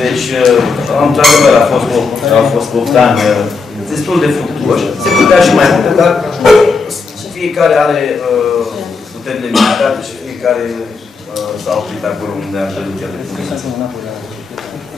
Deci, uh, într-adevăr, a fost, o, a fost 8 ani uh, destul de fructuoși. Se putea și mai multe, dar fiecare are uh, puterile limitate și fiecare uh, s-a oprit acolo unde a crezut el de bine. Uh,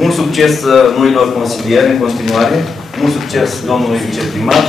mult succes uh, noilor consilieri în continuare, mult succes domnului viceprimar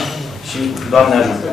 și Doamne ajută!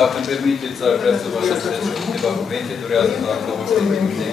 Dacă îmi permiteți, aș vrea să vă răspundesc câteva cuvinte, durează doar două trei minute.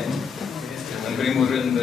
În primul rând,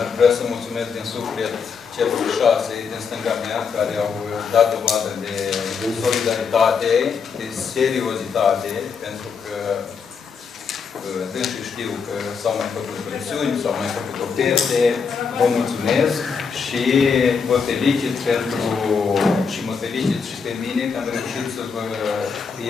aș vrea să mulțumesc din suflet celor șase din stânga mea care au dat dovadă de solidaritate, de seriozitate, pentru că Uh, Dânsii știu că s-au mai făcut presiuni, s-au mai făcut oferte. Vă mulțumesc și vă felicit pentru și mă felicit și pe mine că am reușit să vă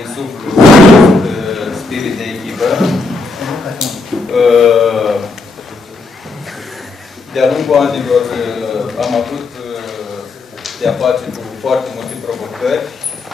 insuflu acest uh, spirit de echipă. Uh, De-a lungul anilor uh, am avut uh, de-a face cu foarte multe provocări.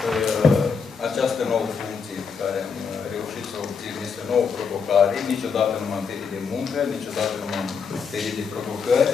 Uh, Această nouă funcție pe care am uh, reușit să o obțin este o nouă provocare, niciodată nu m-am ferit de muncă, niciodată nu m-am ferit de provocări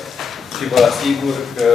și vă asigur că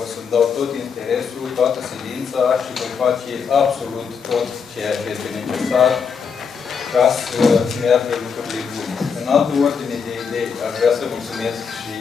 o să-mi dau tot interesul, toată silința și voi face absolut tot ceea ce este necesar ca să meargă lucrurile bune. În altă ordine de idei, aș vrea să mulțumesc și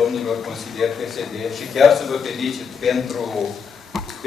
domnilor consilieri PSD și chiar să vă felicit pentru,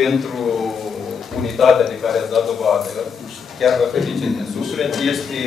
pentru unitatea de care ați dat dovadă. Chiar vă felicit din suflet. Este,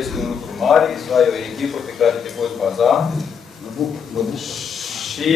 este un lucru mare să ai o echipă pe care te poți baza. Și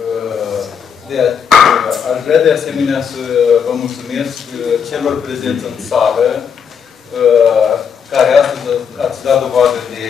uh, de, uh, aș vrea de asemenea să vă mulțumesc uh, celor prezenți în sală, uh, care astăzi ați dat dovadă de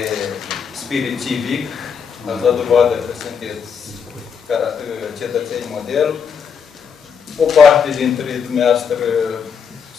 spirit civic, ați dat dovadă că sunteți cara- uh, cetățeni model. O parte dintre dumneavoastră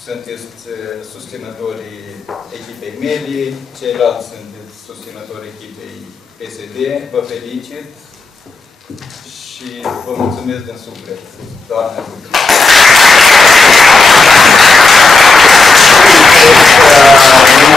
sunteți uh, susținătorii echipei mele, ceilalți sunteți susținătorii echipei PSD. Vă felicit și vă mulțumesc din suflet. Doamne ajută!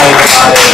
Mai are,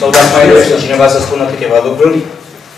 sau dacă mai dorește cineva să spună câteva lucruri,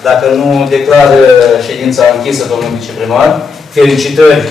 dacă nu declară ședința închisă, domnul viceprimar, felicitări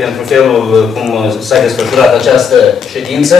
pentru felul cum s-a desfășurat această ședință.